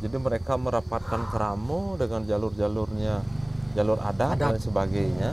Jadi mereka merapatkan keramo dengan jalur-jalurnya, jalur adat, dan sebagainya.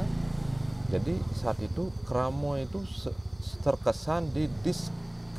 Jadi saat itu keramo itu terkesan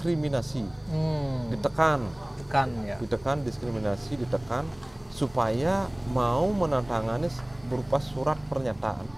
didiskriminasi, Hmm. ditekan, Tekan ya. ditekan diskriminasi, ditekan supaya mau menantangani s- berupa surat pernyataan.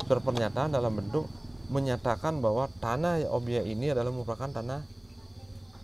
Surat pernyataan dalam bentuk menyatakan bahwa tanah objek ini adalah merupakan tanah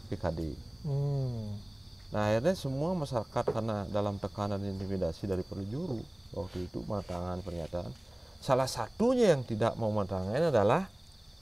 PKD. Hmm. Nah akhirnya semua masyarakat karena dalam tekanan dan intimidasi dari perjuru waktu itu menandatangani pernyataan. Salah satunya yang tidak mau menandatangani adalah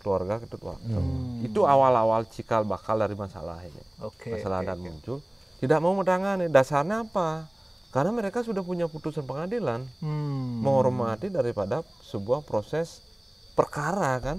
keluarga Ketut Wakil. Hmm. Itu awal-awal cikal bakal dari masalah ini. Oke. masalah oke, dan oke. muncul. Tidak mau menandatangani. Dasarnya apa? Karena mereka sudah punya putusan pengadilan Hmm. menghormati daripada sebuah proses perkara kan.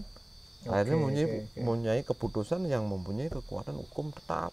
Akhirnya Oke, mempunyai, oke, oke. mempunyai keputusan yang mempunyai kekuatan hukum tetap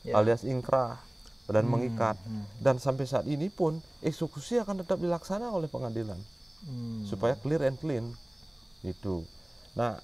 Ya. alias ingkrah dan Hmm, mengikat. hmm, Dan sampai saat ini pun eksekusi akan tetap dilaksanakan oleh pengadilan hmm. supaya clear and clean. Itu. Nah,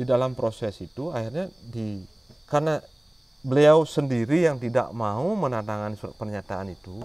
di dalam proses itu akhirnya di karena beliau sendiri yang tidak mau menandatangani surat pernyataan itu,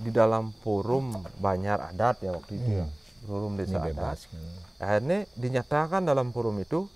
di dalam forum banyak adat ya waktu itu ya forum Ini desa adat. Bebas. akhirnya dinyatakan dalam forum itu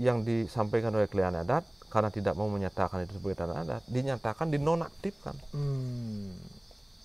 yang disampaikan oleh klien adat karena tidak mau menyatakan itu sebagai tanah adat dinyatakan dinonaktifkan. Hmm.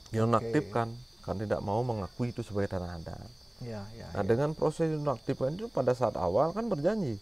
dinonaktifkan karena tidak mau mengakui itu sebagai tanah adat Ya, ya. nah dengan proses dinonaktifkan itu pada saat awal kan berjanji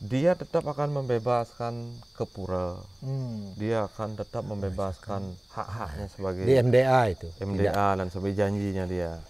dia tetap akan membebaskan kepura Hmm. dia akan tetap membebaskan hak-haknya sebagai Di MDA itu. MDA dan sebagai janjinya dia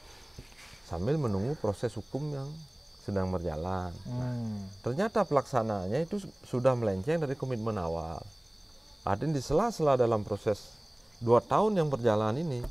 sambil menunggu proses hukum yang sedang berjalan. Hmm. Ternyata pelaksanaannya itu su- sudah melenceng dari komitmen awal. Artinya di sela-sela dalam proses dua tahun yang berjalan ini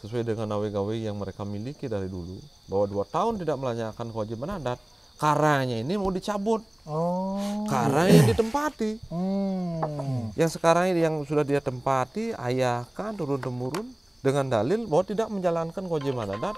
sesuai dengan awe-gawe yang mereka miliki dari dulu bahwa dua tahun tidak melaksanakan kewajiban adat karanya ini mau dicabut. Oh. karanya ditempati. Hmm. yang sekarang ini yang sudah dia tempati ayahkan turun temurun dengan dalil bahwa tidak menjalankan kewajiban adat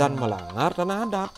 dan melanggar tanah adat.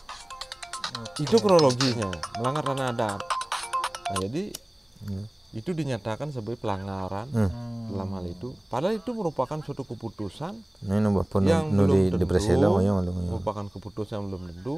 Itu kronologinya melanggar tanah adat. Nah jadi itu dinyatakan sebagai pelanggaran Hmm. dalam hal itu padahal itu merupakan suatu keputusan Ini nomor pun yang belum di tentu presela moyong lu. merupakan keputusan yang belum tentu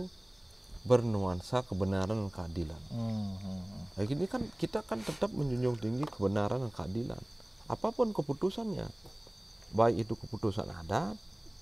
bernuansa kebenaran dan keadilan Hmm. Hmm. Nah, ini kan kita kan tetap menjunjung tinggi kebenaran dan keadilan. Apa pun keputusannya, baik itu keputusan adat,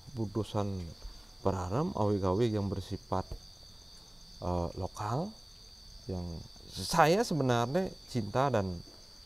keputusan peraram, awe-gawe yang bersifat eh, lokal, yang saya sebenarnya cinta dan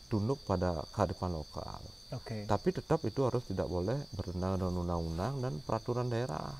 tunduk pada kearifan lokal. Oke. Tapi tetap itu harus tidak boleh bertentangan dengan undang-undang dan peraturan daerah.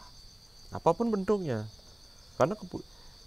Apa pun bentuknya. Karena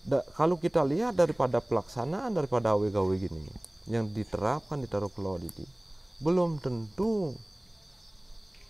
da- kalau kita lihat daripada pelaksanaan daripada AW-gawe gini yang diterapkan di Taruh Pulau ini belum tentu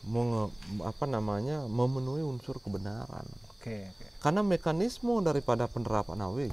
menge- apa namanya memenuhi unsur kebenaran. Oke. Oke. Karena mekanisme daripada penerapan AW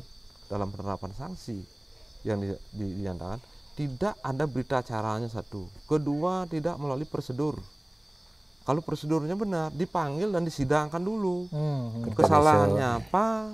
dalam penerapan sanksi yang di, di- tidak ada berita acaranya satu. Kedua tidak melalui prosedur. Kalau prosedurnya benar dipanggil dan disidangkan dulu. Hmm. hmm. Kesalahannya apa?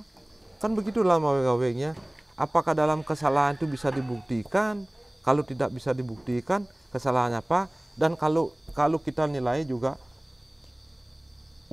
Kan begitu dalam AW-nya. Apakah dalam kesalahan itu bisa dibuktikan? Kalau tidak bisa dibuktikan, kesalahannya apa? Dan kalau kalau kita nilai juga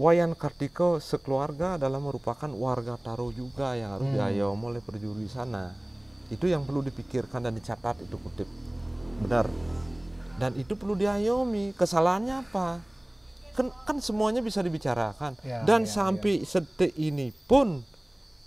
Wayan Kartiko sekeluarga adalah merupakan warga Taro juga yang harus diayomi oleh perjuri sana. Itu yang perlu dipikirkan dan dicatat itu kutip. Benar. Dan itu perlu diayomi. Kesalahannya apa? Kan, kan semuanya bisa dibicarakan. Ya, dan ya, sampai sedetik ini pun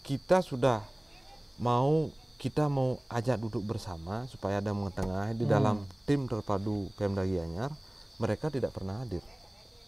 kita sudah mau kita mau ajak duduk bersama supaya ada mengetengah di dalam tim terpadu Pemda Gianyar mereka tidak pernah hadir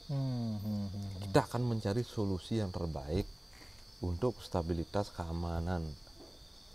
Hmm. Hmm. hmm. kita akan mencari solusi yang terbaik untuk stabilitas keamanan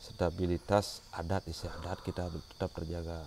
stabilitas adat istiadat kita tetap terjaga.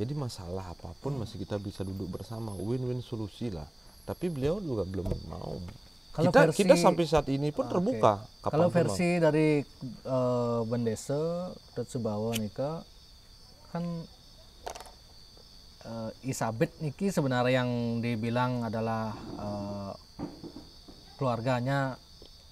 Jadi masalah apa pun masih kita bisa duduk bersama win-win solusi lah. Tapi beliau juga belum mau. Kalau kita versi- kita sampai saat ini pun Oke. terbuka Kalau versi dari eh, Bendese Tetsubawa Nika kan eh, Isabet Niki sebenarnya yang dibilang adalah eh, keluarganya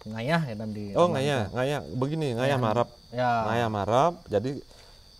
ngayah ya di Oh ngaya, ngaya begini, ngaya marap, ya ngaya marap. Jadi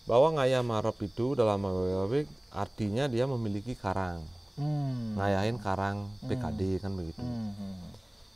bahwa ngaya marap itu dalam AWW artinya dia memiliki karang, hmm. ngayahin karang PKD kan begitu. Hmm, hmm.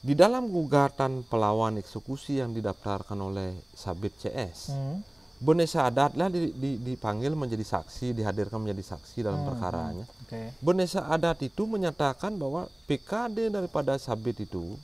Di dalam gugatan pelawan eksekusi yang didaftarkan oleh Sabit CS, Hmm. Adat lah di- di- dipanggil menjadi saksi, dihadirkan menjadi saksi dalam perkaranya. Oke. Bonesa Adat itu menyatakan bahwa PKD daripada Sabit itu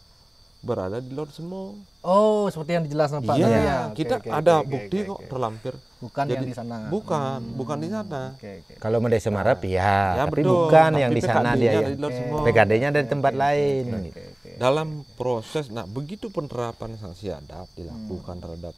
berada di Lord Semong. Oh, seperti yang dijelaskan Pak Iya, ya. Kita oke, ada oke, bukti oke, kok terlampir. Bukan yang Jadi- di sana. Bukan, bukan di sana. Oke, oke. Kalau mau desa Marap ya, Ya, tapi betul. bukan Tapi yang di sana dia ya. dari luar semua. PKD-nya dari tempat lain. Oke, oke. Dalam proses, nah begitu penerapan sanksi adat dilakukan Hmm. terhadap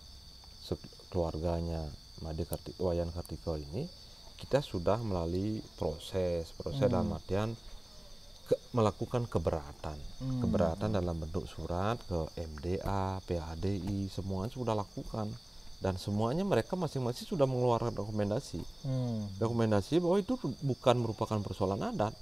keluarganya Made Karti, Wayan Kartiko ini, kita sudah melalui proses, proses Hmm. dalam artian ke- melakukan keberatan, Hmm. keberatan dalam bentuk surat ke MDA, PHDI, semuanya sudah lakukan dan semuanya mereka masing-masing sudah mengeluarkan rekomendasi. Hmm. rekomendasi bahwa itu bukan merupakan persoalan adat.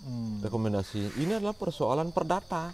Hmm. Rekomendasi ini adalah persoalan perdata.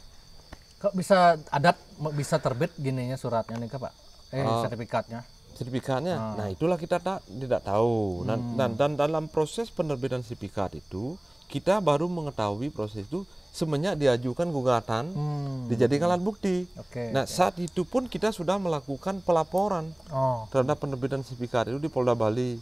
Kok bisa adat bisa terbit gininya suratnya nih Kak, Pak? Eh, Ah. sertifikatnya. Sertifikatnya. Nah, itulah kita tak, tidak tahu. Dan, dan dan dalam proses penerbitan sertifikat itu kita baru mengetahui proses itu semenjak diajukan gugatan Hmm. dijadikan alat bukti. Oke. Nah saat itu pun kita sudah melakukan pelaporan Oh. terhadap penerbitan sertifikat itu di Polda Bali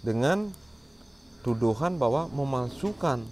dengan tuduhan bahwa memalsukan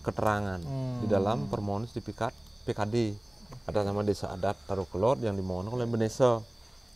keterangan di Hmm. dalam permohonan sertifikat PKD atas nama desa adat Tarukelor yang dimohon oleh Benesa.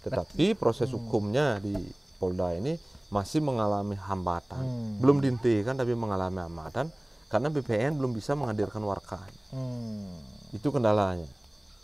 Tetapi proses Hmm. hukumnya di Polda ini masih mengalami hambatan. Hmm. Belum dihentikan tapi mengalami hambatan karena BPN belum bisa menghadirkan warga. Hmm. Itu kendalanya.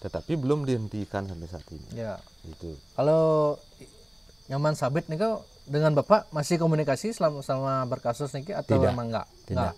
Tetapi belum dihentikan sampai saat ini. Ya. Itu. Kalau nyaman sabit nih kau dengan bapak masih komunikasi selama selama berkasus nih atau Tidak. emang enggak? Tidak. Enggak.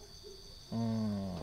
Hmm.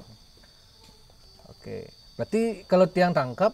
Oke. Berarti kalau tiang tangkap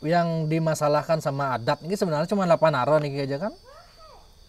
yang dimasalahkan sama adat ini sebenarnya cuma 8 aro nih aja kan?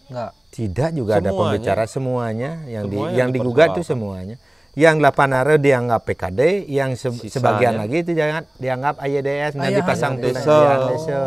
Enggak. Tidak juga ada Semuanya. pembicara semuanya yang di, Semua yang digugat itu semuanya. Yang 8 hari dianggap PKD, yang se- Sisanya. sebagian lagi itu jangan dianggap AYDS nanti Ayahan pasang desa. penelitian desa.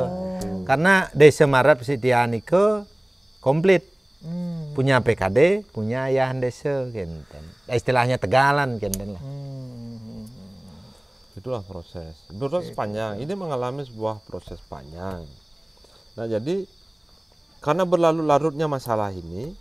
Karena desa Marap Sitian itu komplit Hmm. punya PKD, punya ayahan desa kenten. Istilahnya tegalan kenten lah. Hmm. Itulah proses. Proses panjang. Ini mengalami sebuah proses panjang. Nah, jadi karena berlarut-larutnya masalah ini,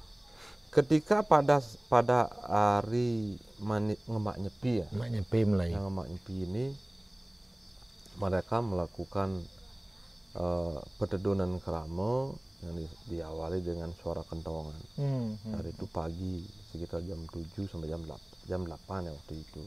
ketika pada pada hari mani, ngemak nyepi ya, Maknya PIM lah ya. yang ngemak nyepi ini mereka melakukan eh, petedunan kerama yang di- diawali dengan suara kentongan. Hmm. hmm. Hari itu pagi sekitar jam 7 sampai jam 8, jam 8 ya waktu itu.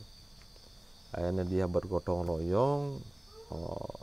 Akhirnya dia bergotong royong eh,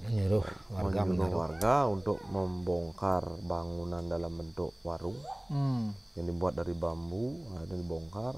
Menyuruh warga menyuruh warga untuk membongkar bangunan dalam bentuk warung Hmm. yang dibuat dari bambu, akhirnya dibongkar.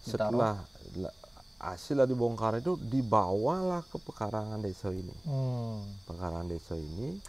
Setelah la- hasil dari bongkar itu dibawalah ke pekarangan desa ini, Hmm. pekarangan desa ini,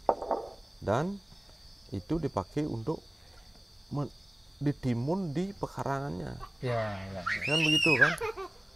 dan itu dipakai untuk men- ditimun di pekarangannya. Ya, ya. kan begitu kan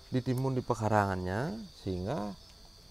ditimun di pekarangannya sehingga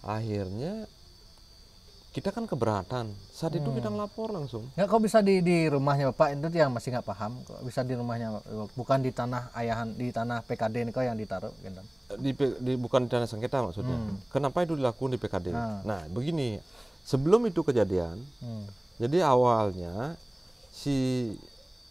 akhirnya kita kan keberatan. Saat itu kita ngelapor langsung. Nggak, kok bisa di di rumahnya bapak itu yang masih nggak paham? Kok bisa di rumahnya bukan di tanah ayahan di tanah PKD ini kok yang ditaruh gitu. di, P- di bukan di tanah sengketa maksudnya. Kenapa itu dilakukan di PKD Ah. nah begini. Sebelum itu kejadian Hmm. jadi awalnya si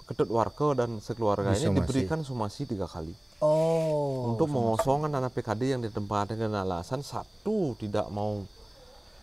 ketut warga dan sekeluarga ini diberikan somasi tiga kali. Oh. untuk mengosongkan tanah PKD yang ditempatkan dengan alasan satu tidak mau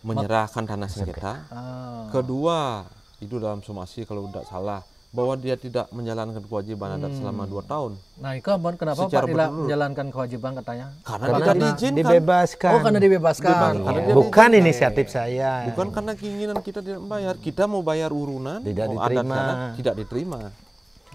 menyerahkan tanah sengketa Ah. Kedua, itu dalam somasi kalau tidak salah bahwa dia tidak menjalankan kewajiban adat selama dua tahun Nah, itu Abang, kenapa Secara Pak tidak menjalankan kewajiban katanya? karena, Karena tidak di- diizinkan. dibebaskan. Oh, karena dibebaskan. Bebas, karena Iya. dia Bukan diizinkan. inisiatif saya. Bukan karena keinginan kita tidak membayar, kita mau bayar urunan, Tidak mau adat diterima. adat, tidak diterima.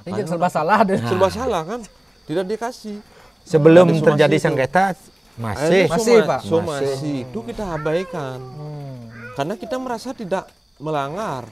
Ini serba salah deh. Serba salah kan? Tidak dikasih. Sebelum terjadi itu. Masih Masih, Pak? Somasi itu kita abaikan. Hmm. Karena kita merasa tidak melanggar.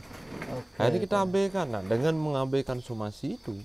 Akhirnya kita abaikan. Nah, dengan mengabaikan somasi itu,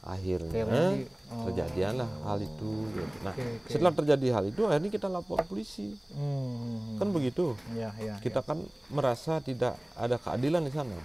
akhirnya di- oh. terjadilah hal itu. gitu. Nah, Oke, oke. setelah terjadi hal itu, akhirnya kita lapor polisi. Hmm. Kan begitu. Ya, ya. Kita kan merasa tidak ada keadilan di sana.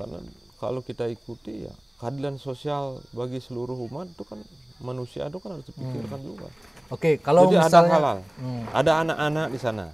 Karena kalau kita ikuti ya keadilan sosial bagi seluruh umat itu kan manusia itu kan harus dipikirkan juga. Oke, kalau Jadi ada misalnya halal, Hmm. ada anak-anak di sana,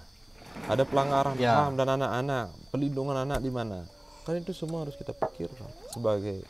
ada pelanggaran Ya. HAM dan anak-anak, pelindungan anak di mana? Kan itu semua harus kita pikirkan sebagai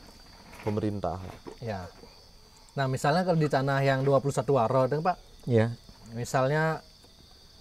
pemerintah. Ya. Nah, misalnya kalau di tanah yang 21 waro itu Pak, ya misalnya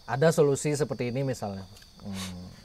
ada solusi seperti ini misalnya. Hmm.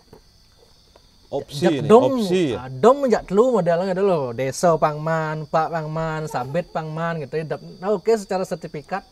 Opsi Jak ini, dom, opsi. ah, dom jak telu modelnya dulu, desa pangman, pak pangman, sabit pangman gitu ya. Dap- Nah, oke secara sertifikat,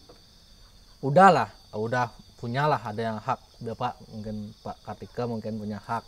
udahlah, udah punyalah ada yang hak, bapak mungkin Pak Kartika mungkin punya hak.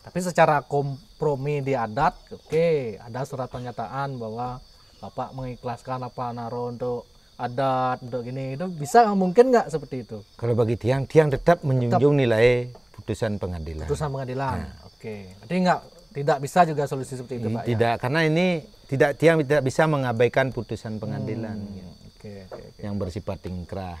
Tapi secara kompromi di adat, oke, ada surat pernyataan bahwa bapak mengikhlaskan apa naro untuk adat untuk gini itu bisa nggak? mungkin nggak seperti itu kalau bagi tiang tiang tetap menjunjung nilai putusan pengadilan. putusan pengadilan oke jadi nggak tidak bisa juga solusi seperti itu pak ya? Tidak karena ini tidak tiang tidak bisa mengabaikan putusan pengadilan gitu, oke oke oke yang bersifat ingkrah.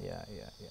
ya ya ya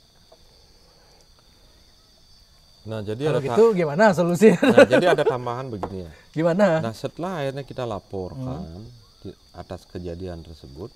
Nah, jadi kalau ada gitu gimana solusinya nah, jadi ada tambahan begini ya. gimana Nah setelah akhirnya kita laporkan di atas kejadian tersebut,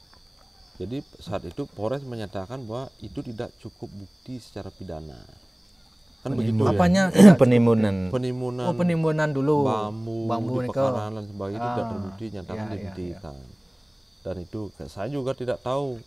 Jadi saat itu Polres menyatakan bahwa itu tidak cukup bukti secara pidana. Kan begitu ya. Apanya penimbunan Penimbunan Oh, penimbunan dulu. bambu, Bambu di pekarangan dan sebagainya itu tidak Ah, terbukti nyatakan iya, iya, dibuktikan. Dan itu saya juga tidak tahu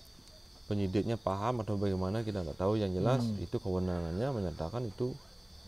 penyidiknya paham atau bagaimana kita nggak tahu. Yang jelas Hmm. itu kewenangannya menyatakan itu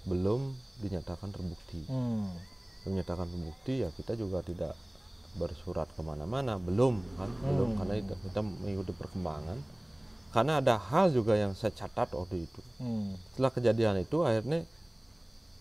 belum dinyatakan terbukti. Hmm. Menyatakan terbukti ya kita juga tidak bersurat ke mana-mana belum kan belum Hmm. karena kita, kita mengikuti perkembangan karena ada hal juga yang saya catat waktu itu Hmm. setelah kejadian itu akhirnya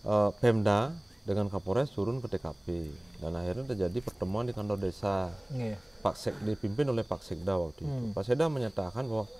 eh, Pemda dengan Kapolres turun ke TKP dan akhirnya terjadi pertemuan di kantor desa Iya. Pak Sek dipimpin oleh Pak Sekda waktu itu. Hmm. Pak Sekda menyatakan bahwa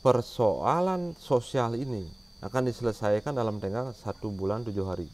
persoalan sosial ini akan diselesaikan dalam tengah satu bulan tujuh hari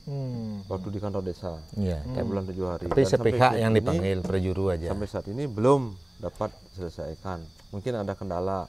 Hmm. waktu di kantor desa Iya, satu bulan tujuh hari. tapi Dan sampai sepihak yang ini- dipanggil perjuru aja sampai saat ini belum dapat selesaikan. Mungkin ada kendala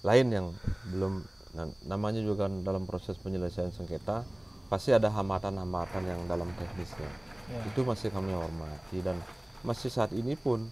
lain yang belum nah, namanya juga dalam proses penyelesaian sengketa pasti ada hambatan-hambatan yang dalam teknisnya. Ya. Itu masih kami hormati dan masih saat ini pun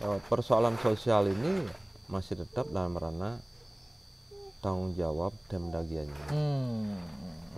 eh, persoalan sosial ini masih tetap dalam ranah tanggung jawab Demdagianya. Hmm.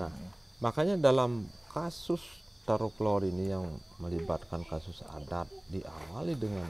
Nah, makanya dalam kasus Taruklor ini yang melibatkan kasus adat diawali dengan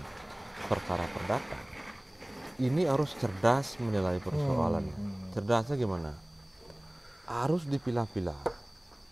perkara perdata. Ini harus cerdas menilai persoalan. Cerdasnya gimana? Harus dipilah-pilah.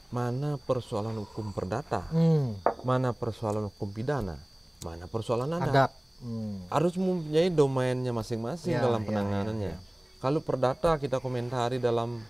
Mana persoalan hukum perdata, Hmm. mana persoalan hukum pidana, mana persoalan adat. Adat. Hmm. Harus mempunyai domainnya masing-masing Ya, dalam ya, penanganannya. Kalau perdata kita komentari dalam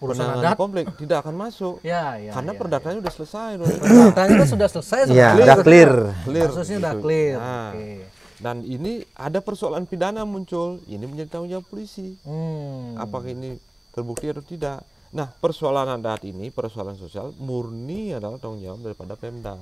Urusan penanganan adat? konflik tidak akan masuk. Ya, ya. Karena ya. perdatanya udah selesai dong. Perdatanya kan sudah selesai. Iya, sudah udah clear. Clear, Kasusnya udah gitu. clear. Nah, Oke. Dan ini ada persoalan pidana muncul. Ini menjadi tanggung jawab polisi. Hmm. Apakah ini terbukti atau tidak? Nah, persoalan adat ini, persoalan sosial murni adalah tanggung jawab daripada Pemda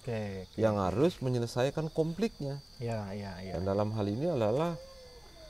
Oke. yang harus menyelesaikan konfliknya. Ya, ya, ya. Dan dalam hal ini adalah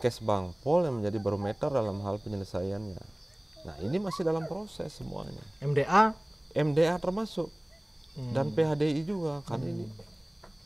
Kes Bangpol yang menjadi barometer dalam hal penyelesaiannya. Nah, ini masih dalam proses semuanya. MDA. MDA termasuk Hmm. dan PHDI juga kan ini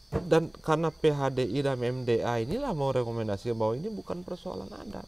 dan karena PHDI dan MDA inilah mau rekomendasi bahwa ini bukan persoalan adat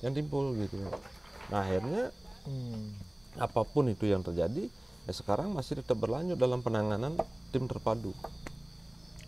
yang timbul gitu nah akhirnya Hmm. apa pun itu yang terjadi ya sekarang masih tetap berlanjut dalam penanganan tim terpadu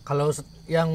Kalau yang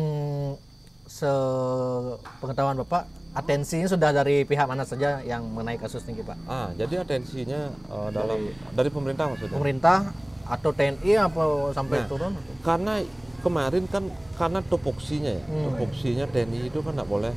sepengetahuan Bapak, atensinya sudah dari pihak mana saja yang mengenai kasus ini, Pak? ah jadi atensinya eh, dalam dari pemerintah maksudnya Pemerintah atau TNI apa sampai Nah. turun? karena kemarin kan karena topoksinya ya Hmm. topoksinya TNI itu kan tidak boleh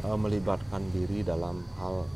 eh, melibatkan diri dalam hal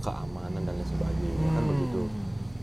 keamanan dan lain sebagainya kan Hmm. begitu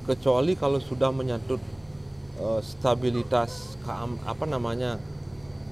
kecuali kalau sudah menyangkut eh, stabilitas keam, apa namanya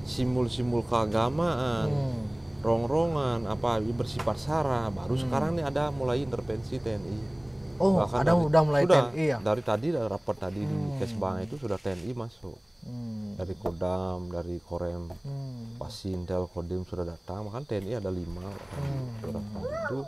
simbol-simbol keagamaan Hmm. rongrongan apa bersifat sara baru sekarang nih ada mulai intervensi TNI Oh, Bahkan ada dari- udah mulai sudah, TNI ya? dari tadi dari rapat tadi di Kesbang itu sudah TNI masuk Hmm. dari Kodam dari Korem Hmm. Pasintel Kodim sudah datang bahkan TNI ada lima orang Hmm. sudah datang itu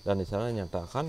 dan di sana nyatakan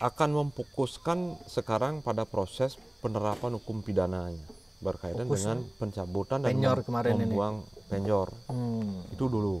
akan memfokuskan sekarang pada proses penerapan hukum pidananya berkaitan Fokus dengan pencabutan dan penyor kemarin ini. membuang penjor Hmm. itu dulu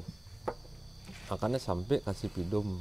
makanya sampai kasih pidum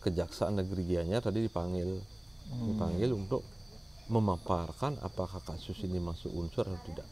kejaksaan negeri Gianyar tadi dipanggil Hmm. dipanggil untuk memaparkan apakah kasus ini masuk unsur atau tidak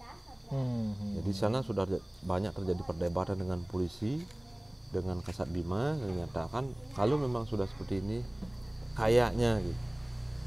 Hmm. jadi di sana sudah banyak terjadi perdebatan dengan polisi, dengan Kasat Bima menyatakan kalau memang sudah seperti ini, kayaknya gitu,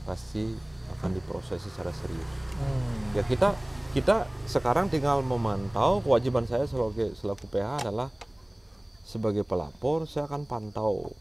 pasti akan diproses secara serius. Hmm. Ya kita kita sekarang tinggal memantau. Kewajiban saya sebagai selaku PH adalah sebagai pelapor saya akan pantau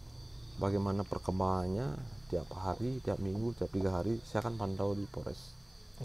bagaimana perkembangannya tiap hari, tiap minggu, tiap tiga hari. Saya akan pantau di Polres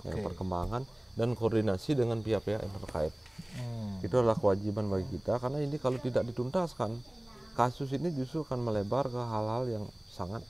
ya, Oke. perkembangan dan koordinasi dengan pihak-pihak yang terkait. Hmm. Itu adalah kewajiban bagi kita karena ini kalau tidak dituntaskan, kasus ini justru akan melebar ke hal-hal yang sangat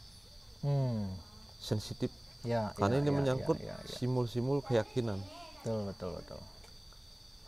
Hmm. sensitif Ya, karena ya, ini ya, menyangkut ya, ya, ya. simul-simul keyakinan. Betul, betul, betul.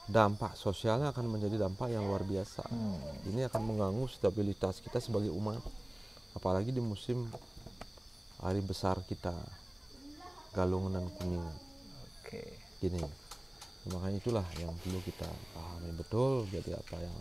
Dampak sosialnya akan menjadi dampak yang luar biasa. Hmm. Ini akan mengganggu stabilitas kita sebagai umat, apalagi di musim hari besar kita, Galungan dan Kuningan. Oke. Gini, makanya itulah yang perlu kita pahami betul. Jadi apa yang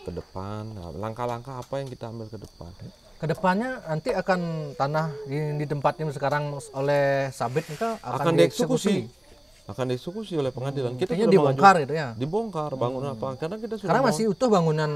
ke depan Nah, langkah-langkah apa yang kita ambil ke depan Ke depannya nanti akan tanah di, di tempat ini sekarang oleh Sabit itu akan, akan dieksekusi akan dieksekusi oleh pengadilan kita Intinya sudah dibongkar mengajukan- itu ya. dibongkar bangun apa karena kita sudah mau- masih utuh bangunan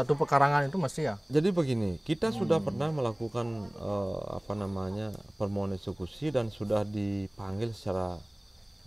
satu pekarangan itu masih ya. Jadi begini, kita sudah pernah melakukan eh, apa namanya permohonan eksekusi dan sudah dipanggil secara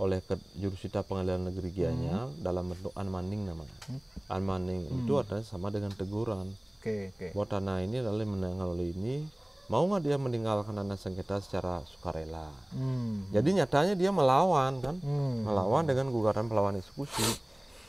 oleh jurusita pengadilan negeri Gianyar dalam bentuk unmanding namanya. Unmanding itu artinya sama dengan teguran. Oke, oke. Bahwa tanah ini adalah menanggal oleh ini, mau nggak dia meninggalkan tanah sengketa secara sukarela. Hmm. Jadi nyatanya dia melawan kan, Hmm. melawan dengan gugatan perlawanan eksekusi.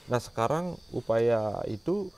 Nah sekarang upaya itu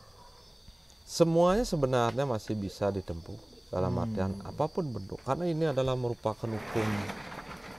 semuanya sebenarnya masih bisa ditempuh dalam artian apa pun bentuk karena ini adalah merupakan hukum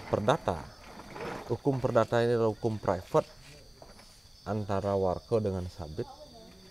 perdata. Hukum perdata ini adalah hukum private antara warga dengan sabit.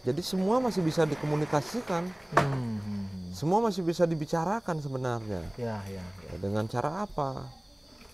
Jadi semua masih bisa dikomunikasikan, Hmm, hmm. semua masih bisa dibicarakan sebenarnya. Ya, ya, ya. Ya, dengan cara apa?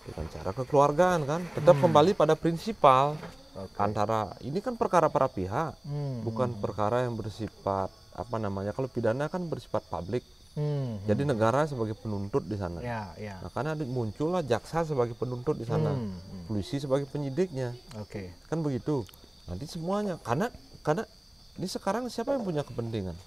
Dengan cara kekeluargaan kan, tetap kembali pada prinsipal Oke. antara ini kan perkara para pihak, Hmm. bukan perkara yang bersifat apa namanya kalau pidana kan bersifat publik, Hmm. jadi negara sebagai penuntut di sana. Ya, ya. Nah, karena muncullah jaksa sebagai penuntut di sana, Hmm, hmm. polisi sebagai penyidiknya, Oke. kan begitu. Nanti semuanya karena karena ini sekarang siapa yang punya kepentingan?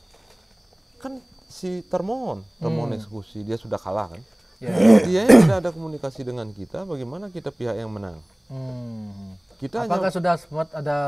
Kan si termohon, termohon Hmm. eksekusi dia sudah kalah kan. Ya. dia yang tidak ada komunikasi dengan kita, bagaimana kita pihak yang menang? Hmm. Kita Apakah hanya sudah sempat ada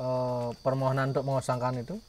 eh, permohonan untuk mengosongkan itu?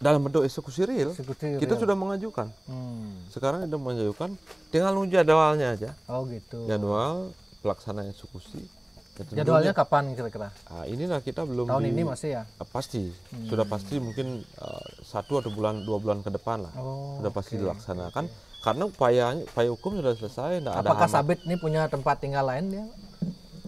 Dalam bentuk eksekusi real, Eksekusi kita real. sudah mengajukan. Hmm. Sekarang sudah mengajukan, tinggal nunggu jadwalnya aja. Oh gitu. Jadwal pelaksanaan eksekusi. Ya, tentunya- Jadwalnya kapan kira-kira? Ah, inilah kita belum Tahun di- ini masih ya? Ah, pasti sudah pasti mungkin ah, satu atau bulan dua bulan ke depan lah Oh. sudah pasti dilaksanakan karena upayanya upaya hukum sudah selesai tidak ada Apakah. Sabit ini punya tempat tinggal lain dia?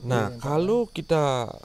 Nah, kalau kita eh,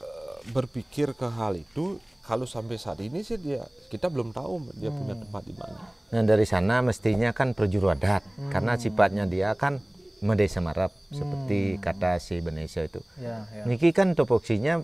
berpikir ke hal itu, kalau sampai saat ini sih dia kita belum tahu dia punya tempat di mana. Nah dari sana mestinya kan perjuru adat karena sifatnya dia kan medesa marap seperti kata si Benesio itu. Ya, ya. Niki kan topoksinya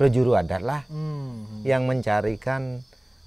perjuru adat lah Hmm. yang mencarikan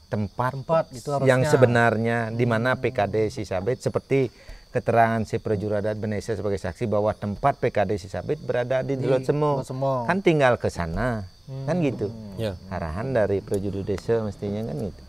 tempat, Tempat itu yang sebenarnya di mana PKD si Sabit seperti keterangan si perjuru adat Benesio sebagai saksi bahwa tempat PKD si Sabit berada di Semo. Delot Semo. Kan tinggal ke sana. Kan gitu. Ya. Arahan dari desa mestinya kan gitu.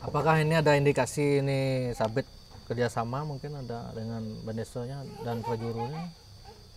Apakah ini ada indikasi ini Sabit kerjasama mungkin ada dengan Benesonya dan Prajurunya?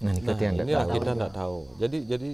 Nah, Nah, kita ini tidak tahu. kita tidak tahu. Jadi jadi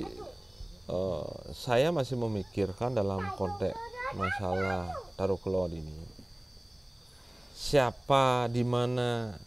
eh, saya masih memikirkan dalam konteks masalah taruh keluar ini. Siapa di mana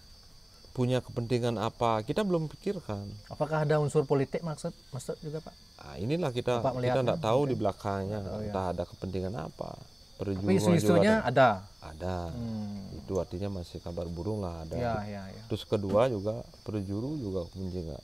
punya kepentingan apa kita belum pikirkan. Apakah ada unsur politik maksud maksud juga Pak? Nah, inilah kita Bapak kita tidak tahu di belakangnya Oh, ya. entah ada kepentingan apa. Tapi Perjuangan juga isu-isunya ada. ada. Hmm. Itu artinya masih kabar burung lah ada. Ya, ya, ya. Terus kedua juga perjuru juga punya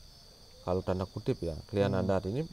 kalau tanda kutip ya klien adat ini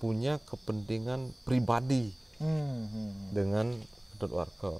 punya kepentingan pribadi Hmm, hmm. dengan ketut warga.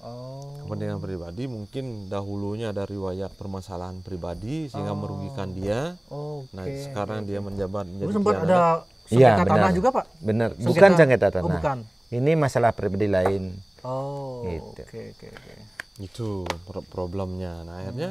Oh. Kepentingan pribadi mungkin dahulunya ada riwayat permasalahan pribadi sehingga merugikan dia. Oke. Nah sekarang dia menjabat menjadi sempat ada Iya, sengketa tanah benar. juga Pak? Benar, Sengketa- bukan sengketa Oh, tanah. bukan. Ini masalah pribadi lain. Oh, oke Gitu. oke oke. Itu pro- problemnya. Nah akhirnya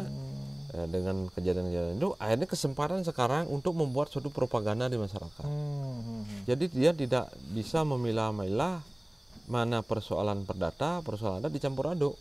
eh, dengan kejadian-kejadian itu akhirnya kesempatan sekarang untuk membuat suatu propaganda di masyarakat. Hmm, hmm, hmm. Jadi dia tidak bisa memilah-milah mana persoalan perdata, persoalan adat dicampur aduk.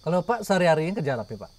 Kalau Pak sehari-hari ini kerja apa Pak?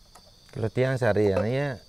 Kalau tiang sehariannya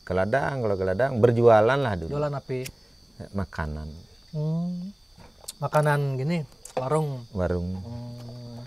ke ladang, kalau ke ladang berjualan lah dulu. Jualan api. Makanan, Hmm. Makanan gini, warung. warung. Hmm.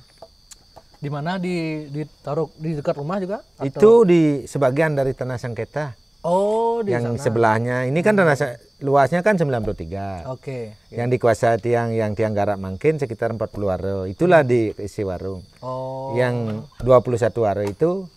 Di mana di ditaruh di dekat rumah juga? Atau- Itu di sebagian dari tanah sengketa Oh, di yang sana. sebelahnya. Ini kan tanah se- luasnya kan 93. Oke. Yang dikuasai tiang yang tiang garap mangkin sekitar 40 waro. Itulah diisi warung. Oh. Yang 21 waro itu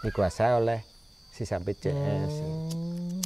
dikuasai oleh si Sabit CS. Hmm.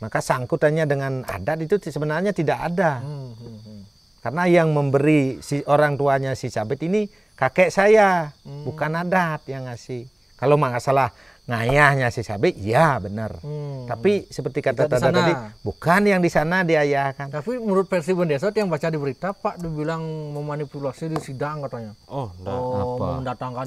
Maka sangkutannya dengan adat itu sebenarnya tidak ada. Hmm, hmm, hmm. Karena yang memberi si orang tuanya si Sabit ini kakek saya, Hmm. bukan adat yang ngasih. Kalau masalah ngayahnya si Sabik, ya benar. Hmm. Tapi seperti kata Tata sana. tadi, bukan yang di sana diayahkan. Tapi menurut versi Bendesot yang baca di berita, Pak dibilang memanipulasi di sidang katanya. Oh, enggak. Oh, mendatangkan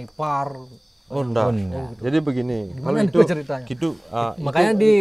ipar. Oh, enggak. Jadi begini, kalau Gimana itu itu ceritanya? gitu ah, Makanya di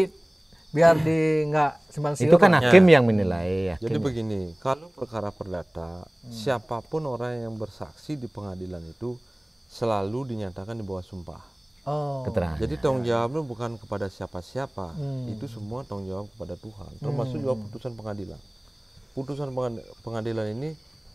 biar di nggak simpang siur. Itu kan hakim yang menilai ya. Jadi begini, kalau perkara perdata, siapa pun orang yang bersaksi di pengadilan itu selalu dinyatakan di bawah sumpah. Oh. Keterangan. Jadi tanggung jawabnya bukan kepada siapa-siapa, itu semua tanggung jawab kepada Tuhan, termasuk juga putusan pengadilan. Putusan pengad- pengadilan ini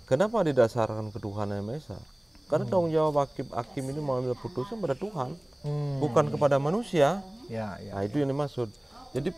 kenapa didasarkan ketuhanan yang Maha Esa? Karena tanggung jawab hakim, hakim ini mengambil putusan pada Tuhan, Hmm. bukan kepada manusia. Ya, ya. Nah, itu yang dimaksud. Jadi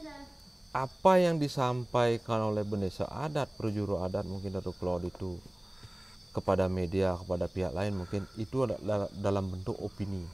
apa yang disampaikan oleh Bendesa adat, perjuru adat mungkin Datuk Claude itu kepada media, kepada pihak lain mungkin itu adalah dalam bentuk opini.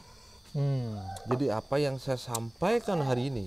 Hmm. Jadi apa yang saya sampaikan hari ini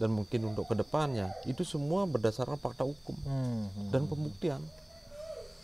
dan mungkin untuk ke depannya itu semua berdasarkan fakta hukum Hmm. dan pembuktian.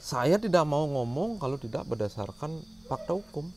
Saya tidak mau ngomong kalau tidak berdasarkan fakta hukum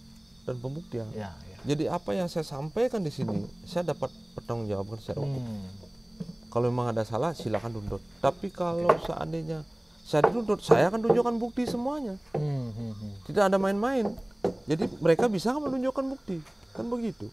dan pembuktian. Ya. Jadi apa yang saya sampaikan di sini saya dapat pertanggungjawabkan secara hukum. Hmm. Kalau memang ada salah silakan tuntut. Tapi kalau seandainya saya dituntut, saya akan tunjukkan bukti semuanya. Hmm, hmm, hmm. Tidak ada main-main. Jadi mereka bisa menunjukkan bukti, kan begitu.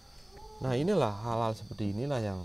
Nah inilah hal-hal seperti inilah yang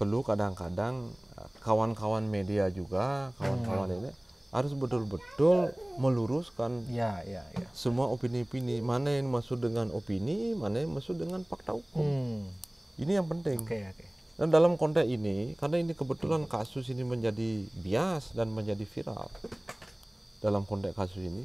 perlu kadang-kadang eh, kawan-kawan media juga, kawan-kawan ini harus betul-betul meluruskan Ya, ya, ya. semua opini-opini mana yang masuk dengan opini, mana yang masuk dengan fakta hukum. Hmm. Ini yang penting. Oke, oke. Dan dalam konteks ini, karena ini kebetulan kasus ini menjadi bias dan menjadi viral dalam konteks kasus ini,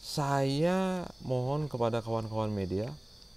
saya mohon kepada kawan-kawan media,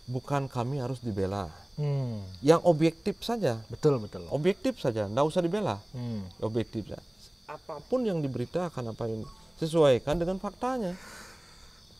bukan kami harus dibela, Hmm. yang objektif saja, Betul, betul. objektif saja, tidak usah dibela, Hmm. objektif saja. Apa pun yang diberitakan, apa yang sesuaikan dengan faktanya,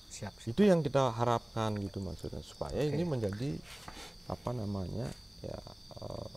Siap, siap. itu yang kita harapkan gitu maksudnya supaya ini menjadi apa namanya ya eh,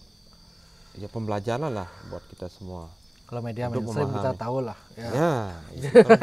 ya pembelajaran lah buat kita semua Kalau media Untuk mainstream kita memahami. tahu lah. Ya. ya itu kan,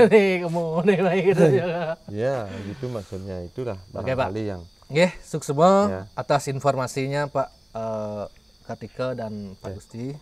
gitu ya. ya gitu maksudnya itulah Oke, Pak. yang Nggih, sukses semua Ya. atas informasinya Pak eh, Kartika dan Pak Gusti.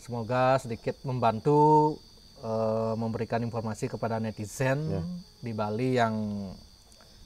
Semoga sedikit membantu eh, memberikan informasi kepada netizen Ya. di Bali yang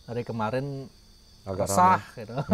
dari kemarin agak resah gitu.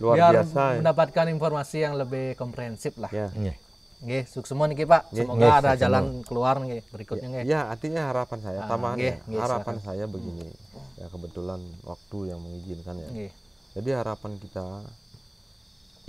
luar Biar biasa ya. mendapatkan informasi yang lebih komprehensif lah. ya Iya. Nggih, semua nih Pak. Semoga ada jalan keluar nih berikutnya nggih. ya artinya harapan saya Ah, tambahan nggih, ya harapan saya begini ya kebetulan waktu yang mengizinkan ya Nggih. Jadi harapan kita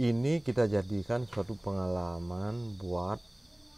ini kita jadikan suatu pengalaman buat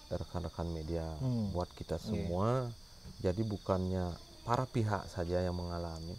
rekan-rekan media, Hmm. buat kita semua. Jadi bukannya para pihak saja yang mengalami.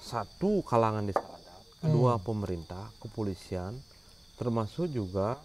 Satu kalangan desa adat, kedua pemerintah, kepolisian, termasuk juga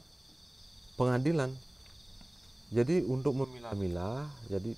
pengadilan. Jadi untuk memilah-milah, jadi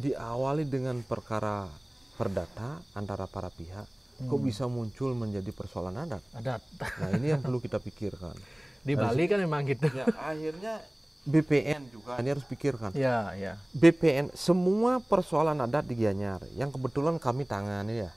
diawali dengan perkara perdata antara para pihak, kok bisa muncul menjadi persoalan adat. Ada Nah ini yang perlu kita pikirkan. di Bali kan memang gitu. Ya akhirnya BPN juga ini harus pikirkan. Ya, ya. BPN semua persoalan adat di Gianyar yang kebetulan kami tangani ya.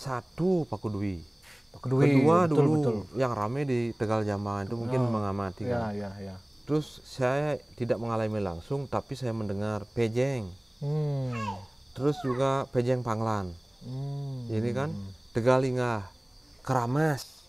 Satu Pak Kudwi. Pak Kedui, Kedua betul, dulu betul. yang rame di Tegal Jambangan itu mungkin Oh, mengamati Ya, kan. ya, ya. Terus saya tidak mengalami langsung tapi saya mendengar Pejeng. Hmm. Terus juga Pejeng Panglan. Hmm. Ini kan Tegalingah, Keramas.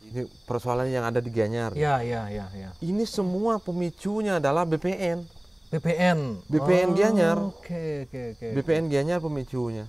Ini persoalan yang ada di Gianyar. Ya, ya, ya, ya. Ini semua pemicunya adalah BPN. BPN. BPN Oh, Gianyar. Oke, oke, oke. BPN Gianyar pemicunya.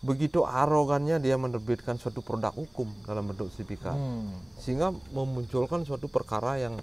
Begitu arogannya dia menerbitkan suatu produk hukum dalam bentuk sertifikat. Hmm. Sehingga memunculkan suatu perkara yang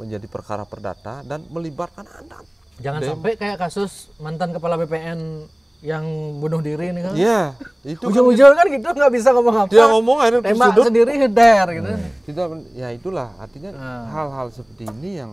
menjadi perkara perdata dan melibatkan adat. Jangan Dem- sampai kayak kasus mantan kepala BPN yang bunuh diri nih kan. Iya, itu kan Ujung-ujung kan gitu nggak bisa ngomong apa. dia ngomong akhirnya Tembak sendiri heder gitu. Kita ya itulah artinya Ah. hal-hal seperti ini yang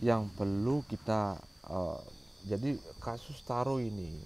yang perlu kita eh, jadi kasus taro ini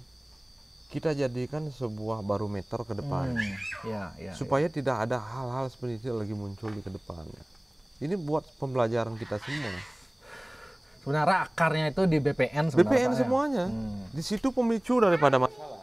kita jadikan sebuah barometer ke depan Hmm. Ya, ya. supaya tidak ada hal-hal seperti itu lagi muncul di ke depannya. Ini buat pembelajaran kita semua. Sebenarnya akarnya itu di BPN sebenarnya. BPN ya. semuanya. Hmm. Di situ pemicu daripada masalah.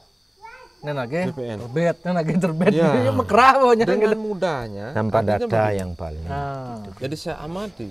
nih lagi BPN. terbit, nih lagi terbit. Ya. Ini mekerah pokoknya. Dengan mudahnya. tanpa data begini. yang paling Ah, Jadi saya amati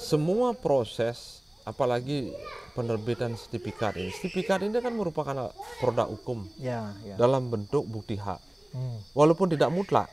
semua proses, apalagi penerbitan sertifikat ini. Sertifikat ini kan merupakan produk hukum ya, ya. dalam bentuk bukti hak. Hmm. Walaupun tidak mutlak,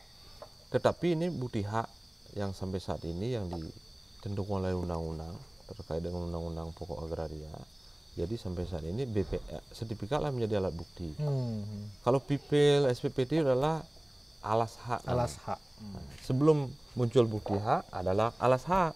tetapi ini bukti hak yang sampai saat ini yang ditentukan oleh undang-undang terkait dengan undang-undang pokok agraria. Jadi sampai saat ini BP eh, sertifikat lah menjadi alat bukti. Hmm. Kalau PIPIL, SPPT adalah alas hak. Alas hak. Nah, sebelum muncul bukti hak adalah alas hak.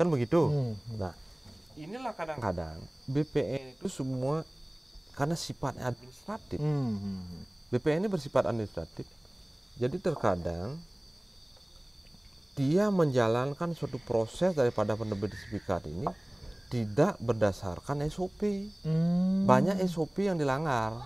Kan begitu. Hmm. Nah, inilah kadang-kadang BPN itu semua karena sifatnya administratif. Hmm. BPN ini bersifat administratif. Jadi terkadang dia menjalankan suatu proses daripada penerbit sertifikat ini tidak berdasarkan SOP. Hmm. Banyak SOP yang dilanggar.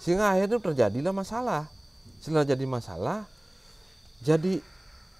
Sehingga akhirnya terjadilah masalah. Setelah jadi masalah, jadi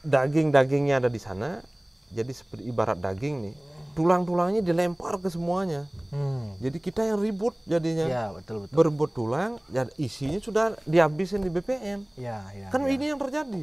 daging-dagingnya ada di sana, jadi seperti ibarat daging nih, tulang-tulangnya dilempar ke semuanya. Hmm. Jadi kita yang ribut jadinya. Ya, betul betul. Berebut tulang, ya isinya sudah dihabisin di BPM. Ya, ya. Kan ya. ini yang terjadi.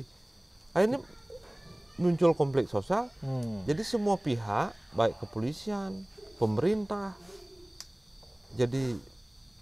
Akhirnya muncul konflik sosial. Hmm. Jadi semua pihak, baik kepolisian, pemerintah, jadi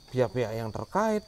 pihak-pihak yang terkait,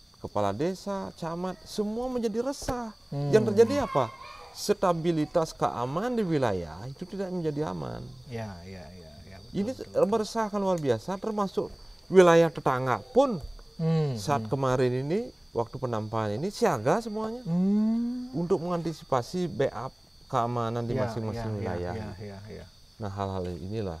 kepala desa, camat, semua menjadi resah. Yang Hmm. terjadi apa? Stabilitas keamanan di wilayah itu tidak menjadi aman. Ya, ya, ya, ya. betul, Ini betul. meresahkan luar biasa, termasuk wilayah tetangga pun Hmm. saat kemarin ini waktu penampakan ini siaga semuanya Hmm. untuk mengantisipasi backup keamanan di Ya, masing-masing ya, wilayah. Ya, ya, ya. Nah hal-hal inilah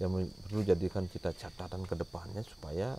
yang perlu jadikan kita catatan ke depannya supaya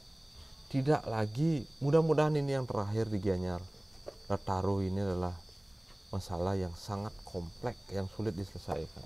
tidak lagi mudah-mudahan ini yang terakhir di Gianyar. Nataru ini adalah masalah yang sangat kompleks yang sulit diselesaikan.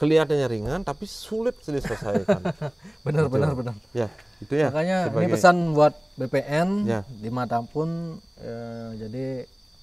Kelihatannya ringan tapi sulit diselesaikan. Benar, benar, benar. ya itu ya. Makanya ini sebagai- pesan buat BPN Ya. di mana pun eh, jadi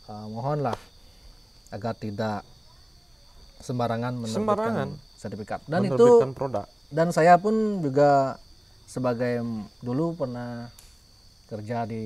eh, mohonlah agar tidak sembarangan menerbitkan Sembarangan. sertifikat. Dan itu menerbitkan produk. dan saya pun juga sebagai dulu pernah kerja di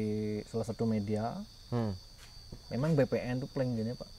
salah satu media. Hmm. Memang BPN itu paling gini pak,